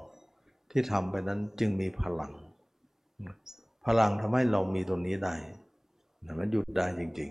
ที่ทำไปนั้นจึงมีพลัง พลังทำให้เรามีตรงนี้ได้มันหยุดได้จริง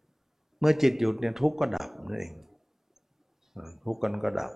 ๆ เมื่อจิตหยุดเนี่ยทุกข์ก็ดับนั่นเอง ทุกข์กันก็ดับ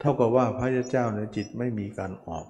เท่ากับว่าพระเจ้าในจิตไม่มีการออก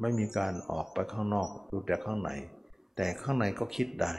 ไม่มีการออกไปข้างนอกดูแต่ข้างใน แต่ข้างในก็คิดได้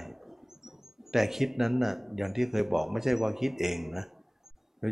แต่คิดนั้นนะ่ะอย่างที่เคยบอกไม่ใช่ว่าคิดเองนะ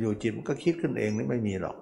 อยู่จิตมันก็คิดขึ้นเองนี่ไม่มีหรอก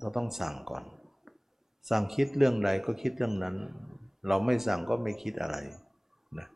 เราต้องสั่งก่อน สั่งคิดเรื่องใดก็คิดเรื่องนั้น เราไม่สั่งก็ไม่คิดอะไรนะ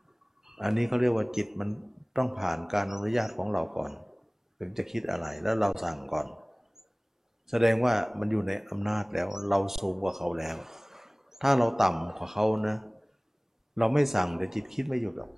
อันนี้เขาเรียกว่าจิตมันต้องผ่านการอนุญาตของเราก่อน ถึงจะคิดอะไรแล้วเราสั่งก่อน แสดงว่ามันอยู่ในอำนาจแล้วเราสูงกว่าเขาแล้ว ถ้าเราต่ำกว่าเขานะ เราไม่สั่งแต่จิตคิดไม่หยุดหรอก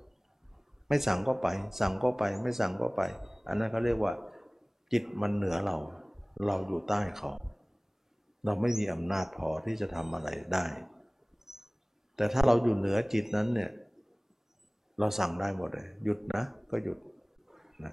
ไม่สั่งก็ไป สั่งก็ไป ไม่สั่งก็ไป อันนั้นเขาเรียกว่า จิตมันเหนือเรา เราอยู่ใต้เขา เราไม่มีอำนาจพอที่จะทำอะไรได้ แต่ถ้าเราอยู่เหนือจิตนั้นเนี่ย เราสั่งได้หมดเลย หยุดนะ ก็หยุดนะ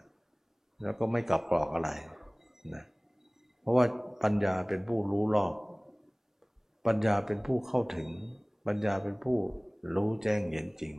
แล้วก็ไม่กลับกรอกอะไรนะเพราะว่าปัญญาเป็นผู้รู้รอบ ปัญญาเป็นผู้เข้าถึง ปัญญาเป็นผู้รู้แจ้งเห็นจริง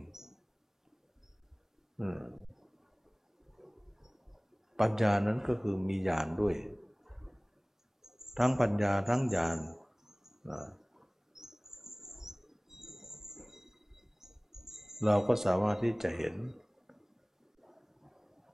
ปัญญานั้นก็คือมีญาณด้วย ทั้งปัญญาทั้งญาณเราก็สามารถที่จะเห็น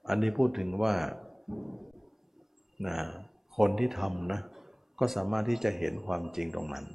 อันนี้พูดถึงว่านะคนที่ทำนะ ก็สามารถที่จะเห็นความจริงตรงนั้น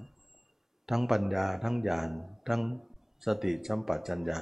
ทั้งปัญญาทั้งญาณทั้งสติสัมปชัญญะ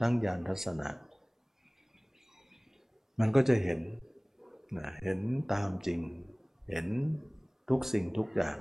ทั้งญาณทัศนะมันก็จะเห็น นะเห็นตามจริง เห็นทุกสิ่งทุกอย่าง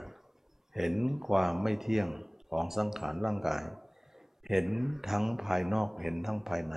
เห็นความไม่เที่ยงของสังขารร่างกาย เห็นทั้งภายนอกเห็นทั้งภายใน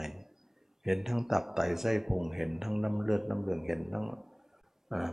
เห็นทั้งตับไตไส้พุงเห็นทั้งน้ำเลือดน้ำเหลืองเห็นทั้ง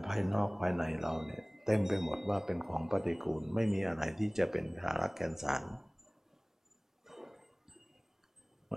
ภายนอกภายในเราเนี่ยเต็มไปหมดว่าเป็นของปฏิกูลไม่มีอะไรที่จะเป็นสาระแกนสาร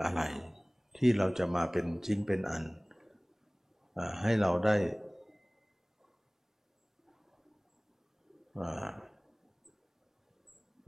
อะไรที่เราจะมาเป็นชิ้นเป็นอัน ให้เราได้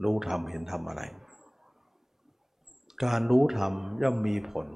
รู้ธรรมเห็นธรรมอะไร การรู้ธรรมย่อมมีผล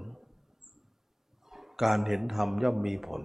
การเห็นธรรมย่อมมีผล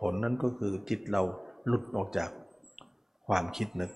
ผลนั้นก็คือจิตเราหลุดออกจากความคิดนึก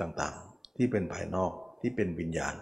ต่างๆ ที่เป็นภายนอกที่เป็นวิญญาณ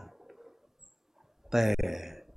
แต่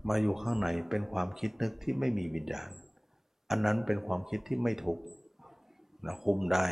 มาอยู่ข้างในเป็นความคิดนึกที่ไม่มีวิญญาณ อันนั้นเป็นความคิดที่ไม่ถูกนะคุมได้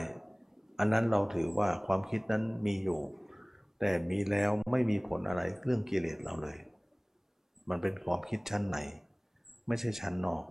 อันนั้นเราถือว่าความคิดนั้นมีอยู่ แต่มีแล้วไม่มีผลอะไรเรื่องกิเลสเราเลย มันเป็นความคิดชั้นไหน ไม่ใช่ชั้นนอก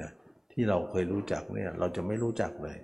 นะที่เราเคยรู้จักเนี่ยเราจะไม่รู้จักเลย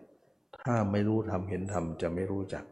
ถ้าไม่รู้ทำเห็นทำจะไม่รู้จัก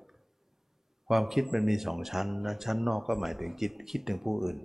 ความคิดมันมีสองชั้นนะชั้นนอกก็หมายถึงจิตคิดถึงผู้อื่น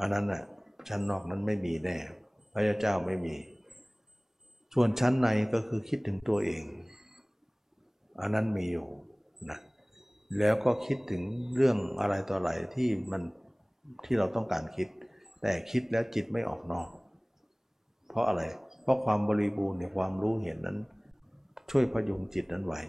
อันนั้นน่ะชั้นนอกนั้นไม่มีแน่ พระเจ้าไม่มี ส่วนชั้นในก็คือคิดถึงตัวเอง อันนั้นมีอยู่นะแล้วก็คิดถึงเรื่องอะไรต่ออะไรที่มันที่เราต้องการคิด แต่คิดแล้วจิตไม่ออกนอก เพราะอะไร เพราะความบริบูรณ์ในความรู้เห็นนั้น ช่วยพยุงจิตนั้นไว้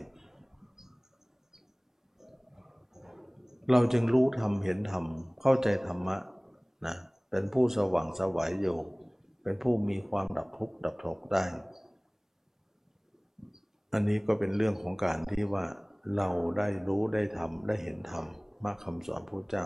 เราจึงรู้ธรรมเห็นธรรมเข้าใจธรรมะนะเป็นผู้สว่างสวัยอยู่ เป็นผู้มีความดับทุกข์ดับทุกข์ได้ อันนี้ก็เป็นเรื่องของการที่ว่าเราได้รู้ได้ทำได้เห็นธรรมมากคำสอนพระเจ้า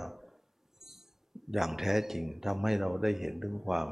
อย่างแท้จริงทำให้เราได้เห็นถึงความ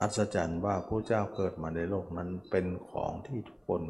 อัศจรรย์ว่าพระเจ้าเกิดมาในโลกนั้นเป็นของที่ทุกคน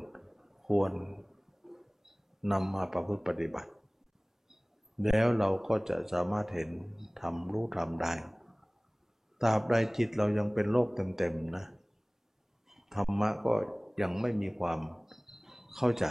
ควรนำมาประพฤติปฏิบัติ แล้วเราก็จะสามารถเห็นทำรู้ทำได้ตราบใดจิตเรายังเป็นโลกเต็มๆนะธรรมะก็ ยังไม่มีความเข้าใจ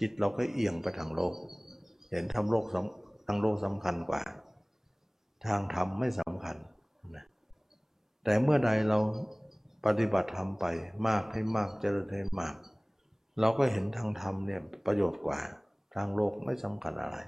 จิตเราก็เอียงไปทางโลก เห็นทำโลกทางโลกสำคัญกว่า ทางธรรมไม่สำคัญนะแต่เมื่อใดเราปฏิบัติธรรมไปมากให้มากเจริญให้มาก เราก็เห็นทางธรรมเนี่ยประโยชน์กว่า ทางโลกไม่สำคัญอะไร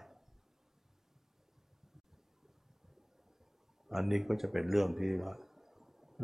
อันนี้ก็จะเป็นเรื่องที่ว่า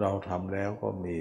เราทำแล้วก็มี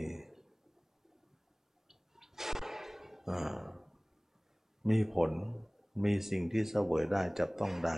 มีผลมีสิ่งที่เสวยได้จับต้องได้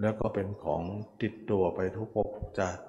แล้วก็เป็นของติดตัวไปทุกภพจาติ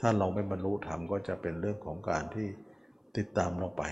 ถ้าเราไม่บรรลุธรรมก็จะเป็นเรื่องของการที่ติดตามเราไป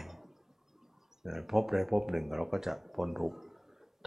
พบใดพบหนึ่งเราก็จะพ้นทุกข์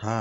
ถ้า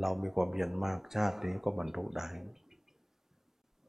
เรามีความเพียรมากชาตินี้ก็บรรลุได้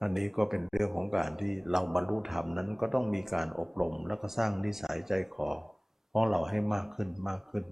อันนี้ก็เป็นเรื่องของการที่เราบรรลุธรรมนั้นก็ต้องมีการอบรมแล้วก็สร้างนิสัยใจคอของเราให้มากขึ้นมากขึ้น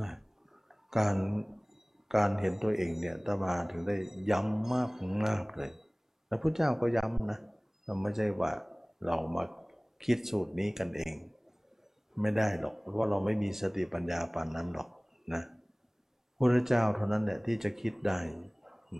นะการการเห็นตัวเองเนี่ยตมาถึงได้ย้ำมากมากเลย แล้วพระเจ้าก็ย้ำนะเราไม่ใช่ว่าเรามาคิดสูตรนี้กันเอง ไม่ได้หรอกเพราะเราไม่มีสติปัญญาปานนั้นหรอกนะพระเจ้าเท่านั้นแหละที่จะคิดได้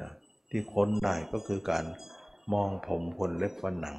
นะที่ค้นได้ก็คือการมองผมขนเล็บฟันหนัง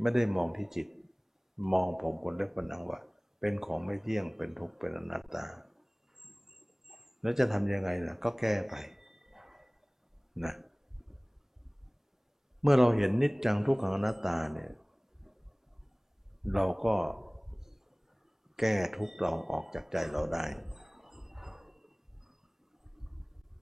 ไม่ได้มองที่จิต มองผมขนเล็บฟันหนังว่า เป็นของไม่เที่ยงเป็นทุกข์เป็นอนัตตา แล้วจะทำยังไงนะก็แก้ไปนะเมื่อเราเห็นนิจจังทุกขังอนัตตาเนี่ยเราก็แก้ทุกเราออกจากใจเราได้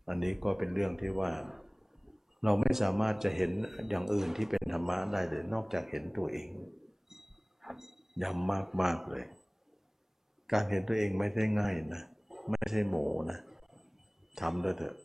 อันนี้ก็เป็นเรื่องที่ว่า เราไม่สามารถจะเห็นอย่างอื่นที่เป็นธรรมะได้เลยนอกจากเห็นตัวเองย้ำมากมากๆเลย การเห็นตัวเองไม่ได้ง่ายนะ ไม่ใช่โหมนะทำด้วยเถอะ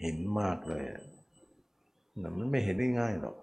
เห็นมากเลยอะนะมันไม่เห็นได้ง่ายหรอก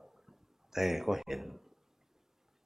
แต่ก็เห็น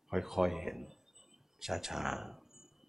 ค่อยๆเห็น ช้า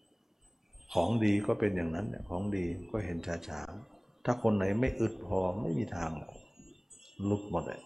ๆ ของดีก็เป็นอย่างนั้นเนี่ยของดีก็เห็นช้าๆ ถ้าคนไหนไม่อึดพอไม่มีทางลุดหมดเลย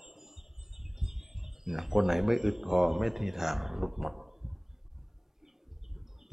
นะคนไหนไม่อึดพอไม่ทีทางลุดหมด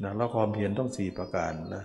นะแล้วความเพียรต้องสี่ประการนะ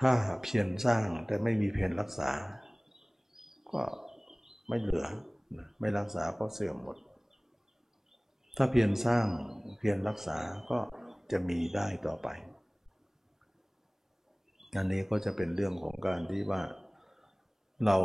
ถ้าเพียรสร้างแต่ไม่มีเพียรรักษา ก็ไม่เหลือนะไม่รักษาก็เสื่อมหมด ถ้าเพียรสร้างเพียรรักษาก็จะมีได้ต่อไป อันนี้ก็จะเป็นเรื่องของการที่ว่าเรา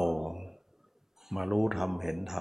มารู้ทำเห็นท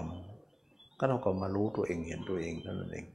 ำก็เราก็มารู้ตัวเองเห็นตัวเองนั้นเอง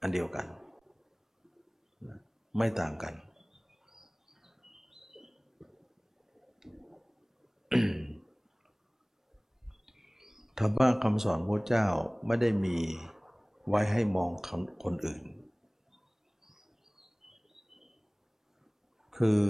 อันเดียวกัน ไม่ต่างกันธรรมะคำสอนพระเจ้าไม่ได้มีไว้ให้มองคนอื่น คือ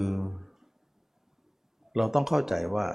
เราต้องเข้าใจว่า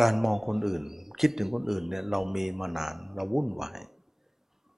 การมองคนอื่น คิดถึงคนอื่นเนี่ยเรามีมานานเราวุ่นวาย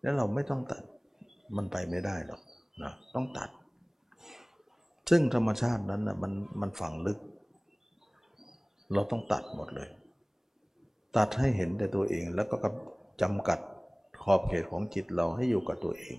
แล้วเราไม่ต้องตัดมันไปไม่ได้หรอกนะต้องตัด ซึ่งธรรมชาตินั้นนะมันมันฝังลึก เราต้องตัดหมดเลย ตัดให้เห็นแต่ตัวเองแล้วก็จำกัดขอบเขตของจิตเราให้อยู่กับตัวเอง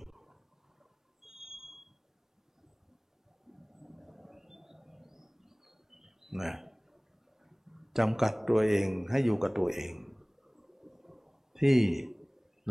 นะจำกัดตัวเองให้อยู่กับตัวเอง ที่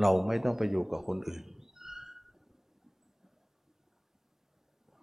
เราไม่ต้องไปอยู่กับคนอื่น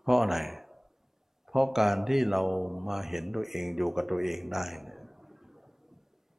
เพราะอะไร เพราะการที่เรามาเห็นตัวเองอยู่กับตัวเองได้เนี่ย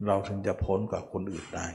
เราถึงจะพ้นกับคนอื่นได้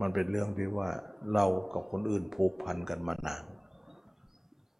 มันเป็นเรื่องที่ว่าเรากับคนอื่นผูกพันกันมานาน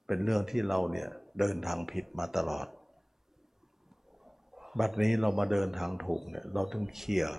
เป็นเรื่องที่เราเนี่ยเดินทางผิดมาตลอด บัดนี้เรามาเดินทางถูกเนี่ยเราต้องเคลียร์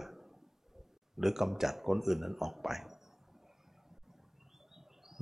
หรือกำจัดคนอื่นนั้นออกไป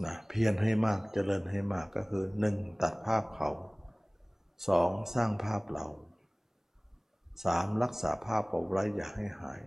นะเพียรให้มากเจริญให้มากก็คือหนึ่งตัดภาพเขาสองสร้างภาพเราสามรักษาภาพเอาไว้อย่าให้หาย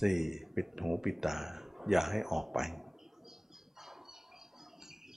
สี่ปิดหูปิดตาอย่าให้ออกไป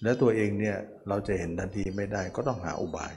แล้วตัวเองเนี่ยเราจะเห็นทันทีไม่ได้ก็ต้องหาอุบาย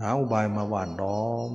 หาอุบายมาหว่านล้อม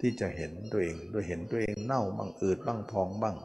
ที่จะเห็นตัวเองโดยเห็นตัวเองเน่าบ้างอืดบ้างพองบ้าง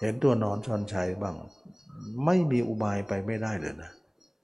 เห็นตัวนอนชอนชัยบ้าง ไม่มีอุบายไปไม่ได้เลยนะ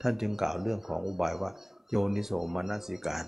ท่านจึงกล่าวเรื่องของอุบายว่า โยนิโสมนสิการ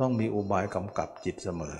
ต้องมีอุบายกำกับจิตเสมอ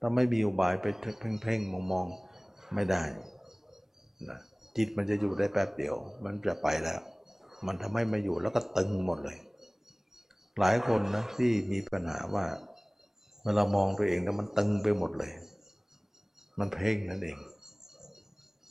ถ้าไม่มีอุบายไปเพ่งๆมองๆไม่ได้นะ จิตมันจะอยู่ได้แป๊บเดียว มันจะไปแล้ว มันทำให้มาอยู่แล้วก็ตึงหมดเลย หลายคนนะที่มีปัญหาว่าเวลามองตัวเองแล้วมันตึงไปหมดเลย มันเพ่งนั่นเอง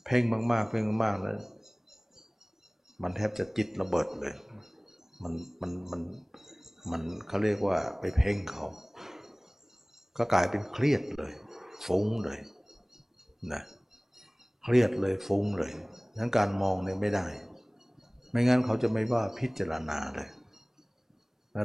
เพ่งมากๆเพ่งมากๆแล้วมันแทบจะจิตระเบิดเลย มันมันมันมันเขาเรียกว่าไปเพ่งเขา ก็กลายเป็นเครียดเลย ฟุ้งเลยนะเครียดเลยฟุ้งเลย ทั้งการมองเนี่ยไม่ได้ ไม่งั้นเขาจะไม่ว่าพิจารณาเลย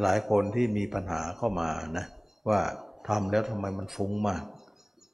หลายคนที่มีปัญหาเข้ามานะว่าทำแล้วทำไมมันฟุ้งมาก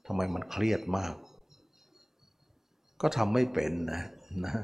ทำไมมันเครียดมาก ก็ทำไม่เป็นนะนะ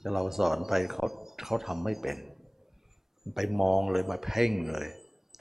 แต่เราสอนไปเขาเขาทำไม่เป็น ไปมองเลยมาเพ่งเลย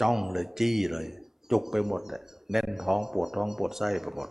จ้องเลยจี้เลย จุกไปหมดเลยแน่นท้องปวดท้องปวดไส้ไปหมด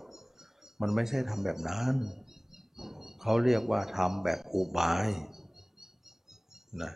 มันไม่ใช่ทำแบบนั้น เขาเรียกว่าทำแบบอุบายนะ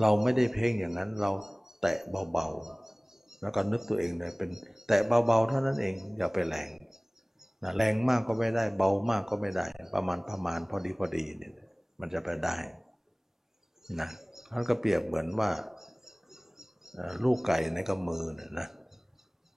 เราไม่ได้เพ่งอย่างนั้นเราแตะเบาๆ แล้วก็นึกตัวเองเลยเป็นแตะเบาๆเท่านั้นเองอย่าไปแรงนะแรงมากก็ไม่ได้เบามากก็ไม่ได้ ประมาณประมาณพอดีพอดีเนี่ยมันจะไปได้นะท่านก็เปรียบเหมือนว่าลูกไก่ในกำมือเนี่ยนะ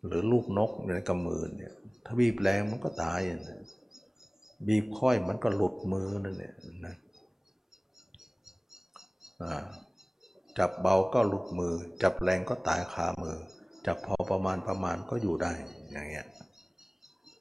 หรือลูกนกในกำมือเนี่ยถ้าบีบแรงมันก็ตายนะ บีบค่อยมันก็หลุดมือนั่นเนี่ยนะจับเบาก็หลุดมือ จับแรงก็ตายคามือจากพอประมาณประมาณก็อยู่ได้อย่างเงี้ย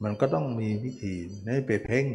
มันก็ต้องมีวิธีไม่ไปเพ่ง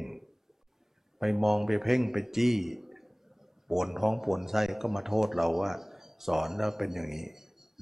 ไปมองไปเพ่งไปจี้ปวดท้องปวดไส้ก็มาโทษเราว่า สอนแล้วเป็นอย่างนี้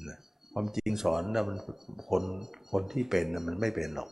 นะความจริงสอนแล้วมันคนคนที่เป็นมันไม่เป็นหรอก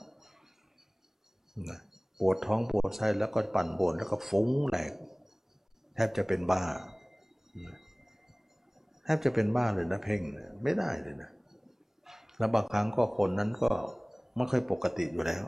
นะ ปวดท้องปวดไส้แล้วก็ปั่นป่วนแล้วก็ฟุ้งแหลก แทบจะเป็นบ้า แทบจะเป็นบ้าเลยนะเพ่งเนี่ยไม่ได้เลยนะแล้วบางครั้งก็คนนั้นก็ไม่ค่อยปกติอยู่แล้ว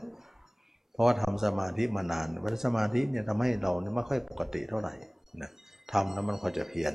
เพราะว่าทำสมาธิมานานวันสมาธิเนี่ยทำให้เราเนี่ยไม่ค่อยปกติเท่าไหร่นะทำแล้วมันก็จะเพี้ยน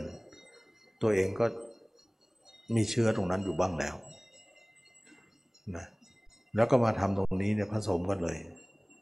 ตัวเองก็มีเชื้อตรงนั้นอยู่บ้างแล้วนะแล้วก็มาทำตรงนี้เนี่ยผสมกันเลย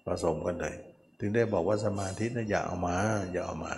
ผสมกันเลย ถึงได้บอกว่าสมาธินี่ยอย่าเอามา อย่าเอามา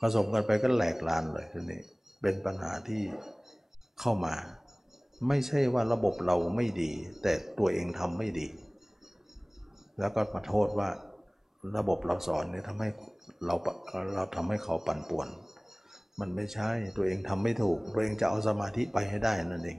ผสมกันไปก็แหลกลานเลยทีนี้เป็นปัญหาที่เข้ามา ไม่ใช่ว่าระบบเราไม่ดี แต่ตัวเองทำไม่ดี แล้วก็มาโทษว่าระบบเราสอนเนี่ยทำให้เราเราทำให้เขาปั่นป่วน มันไม่ใช่ตัวเองทำไม่ถูก ตัวเองจะเอาสมาธิไปให้ได้นั่นเอง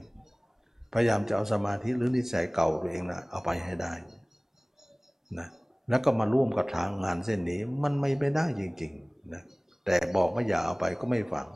พยายามจะเอาสมาธิหรือนิสัยเก่าตัวเองนะเอาไปให้ได้นะ แล้วก็มาร่วมกับทางงานเส้นนี้มันไม่ไปได้จริงๆนะแต่บอกว่าอย่าเอาไปก็ไม่ฟัง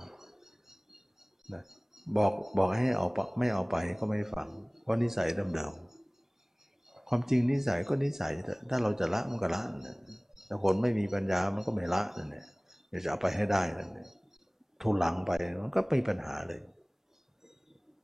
นะบอกบอกให้เอาไปไม่เอาไปก็ไม่ฟังเพราะนิสัยเดิมๆความจริงนิสัยก็นิสัยแต่ถ้าเราจะละมันก็ละนะแต่คนไม่มีปัญญามันก็ไม่ละนั่นแหละอยากจะเอาไปให้ได้นั่นแหละทุลังไปมันก็ไม่มีปัญหาเลย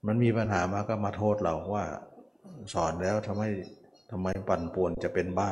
มันมีปัญหามาก็มาโทษเราว่า สอนแล้วทำให้ทำไมปั่นป่วนจะเป็นบ้า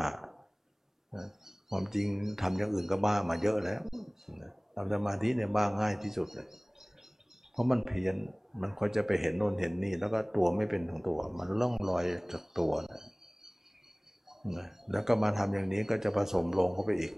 ความจริงทำอย่างอื่นก็บ้ามาเยอะแล้วทำสมาธิเนี่ยบ้าง่ายที่สุดเลย เพราะมันเพี้ยน มันก็จะไปเห็นโน่นเห็นนี่ แล้วก็ตัวไม่เป็นของตัว มันล่องลอยจากตัวนะแล้วก็มาทำอย่างนี้ก็จะผสมลงเข้าไปอีก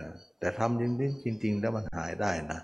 นะแต่ทำจริงจริงแล้วมันหายได้นะ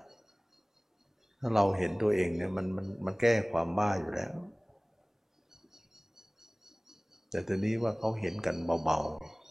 ถ้าเราเห็นตัวเองเนี่ยมันมันมันแก้ความบ้าอยู่แล้ว แต่ทีนี้ว่าเขาเห็นกันเบาๆ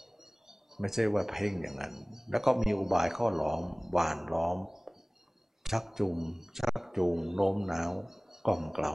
ไม่ใช่ว่าเพ่งอย่างนั้น แล้วก็มีอุบายข้อล้อมหวานล้อม ชักจูงชักจูงโน้มน้าวกล่อมเกลา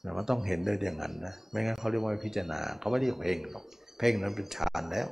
แต่มันต้องเห็นได้อย่างนั้นนะ ไม่งั้นเขาเรียกว่าพิจารณาเขาไม่เรียกเพ่งหรอก เพ่งนั้นเป็นฌานแล้ว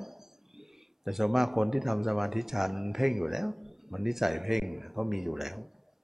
แต่ส่วนมากคนที่ทำสมาธิฌานเพ่งอยู่แล้ว มันนิสัยเพ่งเขามีอยู่แล้ว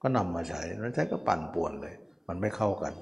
ก็นำมาใช้แล้วใช้ก็ปั่นป่วนเลย มันไม่เข้ากัน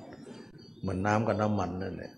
เหมือนน้ำกับน้ำมันนั่นแหละ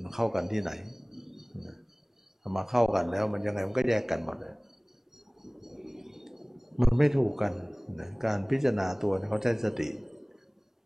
มันเข้ากันที่ไหน มาเข้ากันแล้ว มันยังไงมันก็แยกกันหมดเลยมันไม่ถูกกันนะการพิจารณาตัวเขาใช้สติ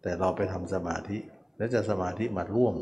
แต่เราไปทำสมาธิ แล้วจะสมาธิมาร่วม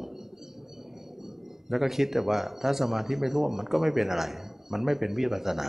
แล้วก็คิดแต่ว่าถ้าสมาธิไม่ร่วมมันก็ไม่เป็นอะไร มันไม่เป็นวิปัสสนา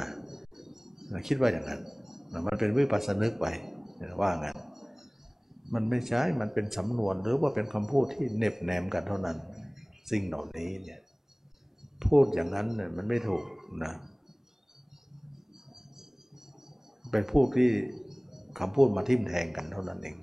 นะคิดว่าอย่างนั้นนะมันเป็นวิปัสสนึกไปว่างั้นมันไม่ใช่มันเป็นสำนวนหรือว่าเป็นคำพูดที่เน็บแนมกันเท่านั้น สิ่งเหล่านี้เนี่ย พูดอย่างนั้นเนี่ยมันไม่ถูกนะเป็นพูดที่คำพูดมาทิ่มแทงกันเท่านั้นเอง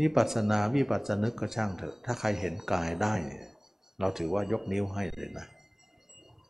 วิปัสสนาวิปัสสนึกก็ช่างเถอะ ถ้าใครเห็นกายได้เนี่ยเราถือว่ายกนิ้วให้เลยนะ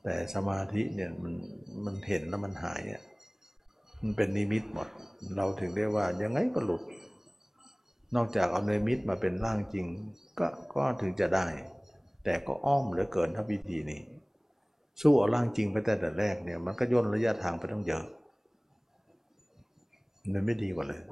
แต่สมาธิเนี่ยมันมันเห็นแล้วมันหายอะมันเป็นนิมิตหมด เราถึงเรียกว่ายังไงก็หลุด นอกจากเอาเนมิตมาเป็นร่างจริง ก็ก็ถึงจะได้ แต่ก็อ้อมเหลือเกินถ้าวิธีนี้ สู้เอาร่างจริงไปแต่แต่แรกเนี่ย มันก็ย่นระยะทางไปต้องเยอะมันไม่ดีกว่าเลย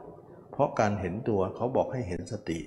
เพราะการเห็นตัวเขาบอกให้เห็นสติ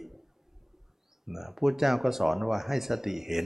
นะพู้เจ้าก็สอนว่าให้สติเห็น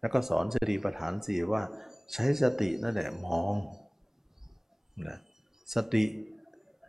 แล้วก็สอนสติปัฏฐานสี่ว่า ใช้สตินั่นแหละมองนะสติ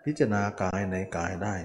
พิจารณากายในกายได้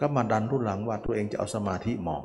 ก็มาดันทุนหลังว่าตัวเองจะเอาสมาธิมอง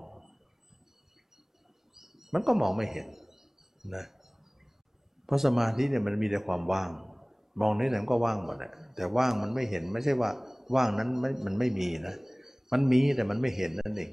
มันก็มองไม่เห็นนะเพราะสมาธิเนี่ยมันมีแต่ความว่าง มองนี่ไหนมันก็ว่างหมดแหละแต่ว่างมันไม่เห็นไม่ใช่ว่าว่างนั้นม่มันไม่มีนะ มันมีแต่มันไม่เห็นนั่นเอง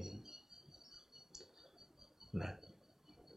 นะ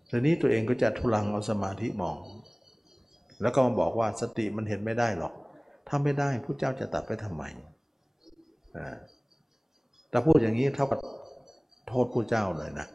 ทีนี้ตัวเองก็จะทุลังเอาสมาธิมอง แล้วก็มาบอกว่าสติมันเห็นไม่ได้หรอก ถ้าไม่ได้ผู้เจ้าจะตัดไปทำไมนะแต่พูดอย่างนี้เท่ากับโทษผู้เจ้าเลยนะ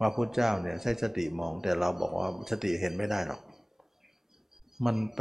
ว่าผู้เจ้าเนี่ยใช้สติมองแต่เราบอกว่าสติเห็นไม่ได้หรอก มันไป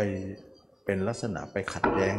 เป็นลักษณะไปขัดแย้ง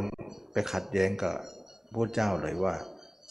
ไปขัดแย้งกับพระเจ้าเลยว่า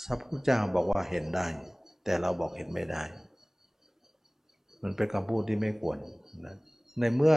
พระพุทธเจ้าบอกว่าเห็นได้ แต่เราบอกเห็นไม่ได้ มันเป็นคำพูดที่ไม่ควรนะในเมื่อ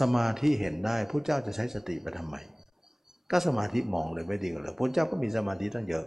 สมาธิเห็นได้พระเจ้าจะใช้สติไปทำไม ก็สมาธิมองเลยไม่ดีกันเลยพระเจ้าก็มีสมาธิตั้งเยอะ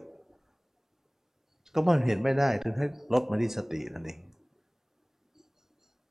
ก็มันเห็นไม่ได้ถึงให้ลดมาที่สตินั่นเอง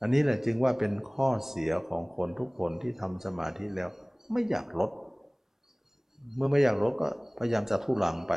อันนี้แหละจึงว่าเป็นข้อเสียของคนทุกคนที่ทำสมาธิแล้ว ไม่อยากลด เมื่อไม่อยากลดก็พยายามจะทุลังไป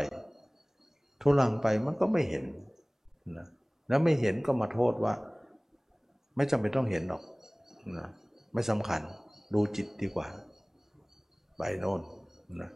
ทุลังไปมันก็ไม่เห็นนะแล้วไม่เห็นก็มาโทษว่า ไม่จำเป็นต้องเห็นหรอกนะไม่สำคัญดูจิตดีกว่า ไปโน่นนะ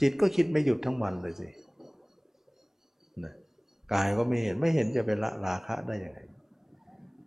จิตก็คิดไม่หยุดทั้งวันเลยสินะกายก็ไม่เห็นไม่เห็นจะเป็นละราคะได้ยังไง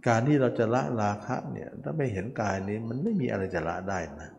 การที่เราจะละราคะเนี่ยถ้าไม่เห็นกายนี้มันไม่มีอะไรจะละได้นะ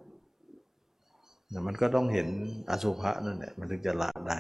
มันก็ต้องเห็นอสุภะนั่นแหละมันถึงจะละได้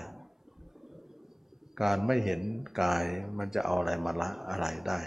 การไม่เห็นกายมันจะเอาอะไรมาละอะไรได้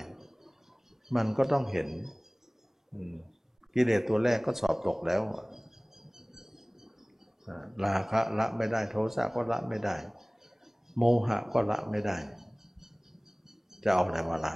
มันก็ต้องเห็นกิเลสตัวแรกก็สอบตกแล้วราคะละไม่ได้โทสะก็ละไม่ได้ โมหะก็ละไม่ได้ จะเอาอะไรมาละ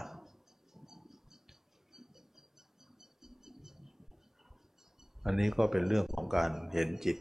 อันนี้ก็เป็นเรื่องของการเห็นจิต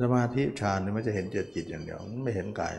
สมาธิฌานนี่ไม่จะเห็นจิตจิตอย่างเดียวไม่เห็นกาย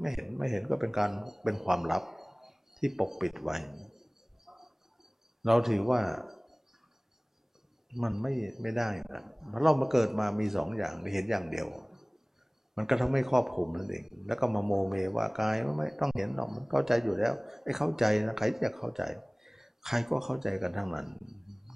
ไม่เห็นไม่เห็นก็เป็นการเป็นความลับที่ปกปิดไว้ เราถือว่ามันไม่ไม่ได้นะเรามาเกิดมามีสองอย่างเห็นอย่างเดียว มันก็ทำให้ครอบคลุมนั่นเอง แล้วก็มาโมเมว่ากายไม่ต้องเห็นหรอกมันเข้าใจอยู่แล้วไอ้เข้าใจนะใครจะเข้าใจ ใครก็เข้าใจกันทั้งนั้น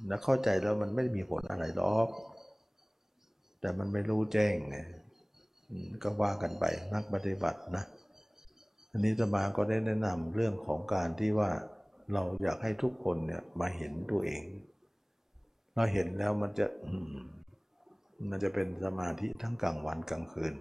แล้วเข้าใจแล้วมันไม่มีผลอะไรหรอก แต่มันไม่รู้แจ้งไงก็ว่ากันไปนักปฏิบัตินะ อันนี้จะมาก็ได้แนะนำเรื่องของการที่ว่าเราอยากให้ทุกคนเนี่ยมาเห็นตัวเอง เราเห็นแล้วมันจะมันจะเป็นสมาธิทั้งกลางวันกลางคืน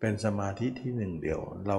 เป็นสมาธิที่หนึ่งเดียว เรา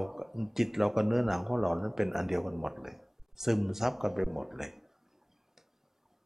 จิตเรากับเนื้อหนังของเรานั้นเป็นอันเดียวกันหมดเลย ซึมซับกันไปหมดเลย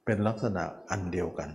เป็นลักษณะอันเดียวกัน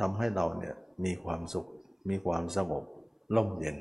ทำให้เราเนี่ยมีความสุข มีความสงบล่มเย็น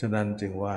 ฉะนั้นจึงว่า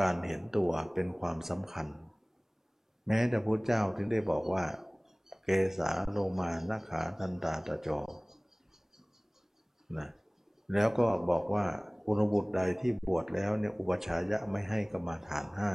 การเห็นตัวเป็นความสำคัญ แม้แต่พระเจ้าถึงได้บอกว่า เกสาโลมานาขาทันตาตะจอนะแล้วก็บอกว่าอุณบุตรใดที่บวชแล้วเนี่ยอุปชายะไม่ให้กรรมาฐานห้า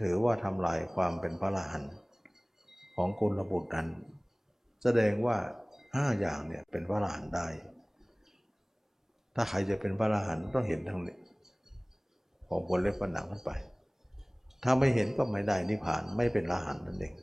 ถือว่าทำลายความเป็นพระรหันของกุลบุตรนั้น แสดงว่าห้าอย่างเนี่ยเป็นพระอรหันต์ได้ ถ้าใครจะเป็นพระอรหันต์ต้องเห็นทั้งนี้ของคนเล็บผนังขึ้นไป ถ้าไม่เห็นก็ไม่ได้นิพพานไม่เป็นอรหันต์นั่นเอง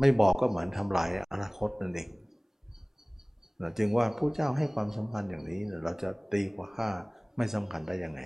ไม่บอกก็เหมือนทำลายอนาคตนั่นเองนะจึงว่าผู้เจ้าให้ความสำคัญอย่างนี้เราจะตีกว่าค่าไม่สำคัญได้ยังไง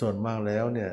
ส่วนมากแล้วเนี่ย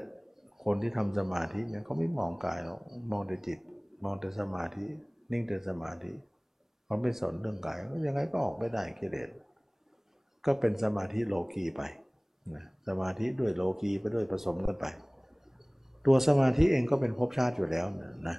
คนที่ทำสมาธิเนี่ยเขาไม่มองกายหรอกมองแต่จิต มองแต่สมาธิ นิ่งแต่สมาธิเขาไม่สนเรื่องกายก็ยังไงก็ออกไม่ได้กิเลสก็เป็นสมาธิโลกีไปนะสมาธิด้วยโลกีไปด้วยผสมกันไป ตัวสมาธิเองก็เป็นภพชาติอยู่แล้วนะนะ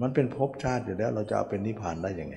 มันเป็นภพชาติอยู่แล้ว เราจะเอาเป็นนิพพานได้ยังไง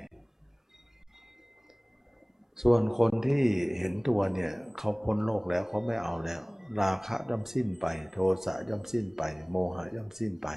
ส่วนคนที่เห็นตัวเนี่ยเขาพ้นโลกแล้วเขาไม่เอาแล้ว ราคะย่อมสิ้นไป โทสะย่อมสิ้นไป โมหะย่อมสิ้นไป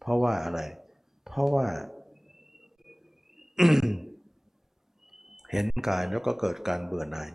เพราะว่าอะไร เพราะว่า เห็นกายแล้วก็เกิดการเบื่อหน่าย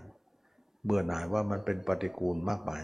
เบื่อหน่ายว่ามันเป็นปฏิกูลมากมาย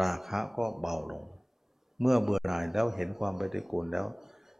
ราคะก็เบาลง เมื่อเบื่อหน่ายแล้วเห็นความปฏิกูลแล้ว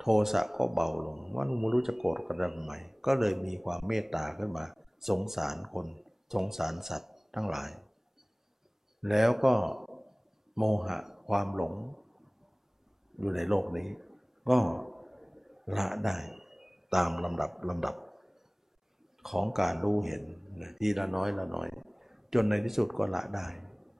โทสะก็เบาลง ว่าไม่รู้จะโกรธกันทำไมก็เลยมีความเมตตาขึ้นมา สงสารคน สงสารสัตว์ทั้งหลาย แล้วก็โมหะความหลง อยู่ในโลกนี้ ก็ละได้ ตามลำดับลำดับของการรู้เห็นทีละน้อยละน้อย จนในที่สุดก็ละได้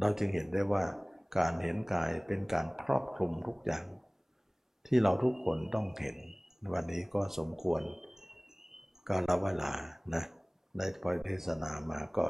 เราจึงเห็นได้ว่าการเห็นกายเป็นการครอบคลุมทุกอย่าง ที่เราทุกคนต้องเห็น วันนี้ก็สมควรกาลเวลานะได้พอเทศนามาก็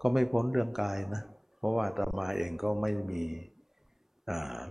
ก็ไม่พ้นเรื่องกายนะ เพราะว่าตมาเองก็ไม่มี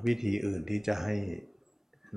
วิธีอื่นที่จะให้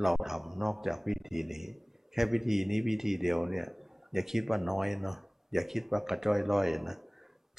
เราทำนอกจากวิธีนี้ แค่วิธีนี้วิธีเดียวเนี่ย อย่าคิดว่าน้อยเนาะอย่าคิดว่ากระจ้อยร่อยนะ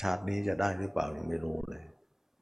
ชาตินี้จะได้หรือเปล่ายังไม่รู้เลย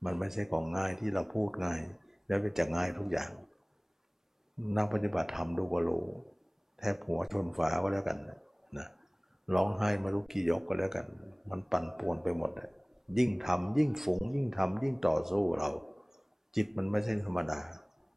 มันไม่ใช่ของง่ายที่เราพูดง่าย แล้วก็จะง่ายทุกอย่าง นักปฏิบัติธรรมดูก็รู้แทบหัวชนฝาก็แล้วกันนะร้องไห้ม่รู้กี่ยกก็แล้วกัน มันปั่นป่วนไปหมดเลยยิ่งทำยิ่งฝงยิ่งทำยิ่งต่อสู้เรา จิตมันไม่ใช่ธรรมดา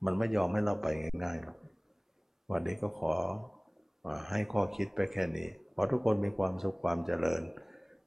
มันไม่ยอมให้เราไปง่ายๆหรอกวันนี้ก็ขอ ให้ข้อคิดไปแค่นี้ขอทุกคนมีความสุขความเจริญ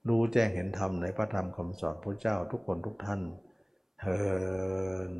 รู้แจ้งเห็นธรรมในพระธรรมคำสอนพระเจ้าทุกคนทุกท่านเธอ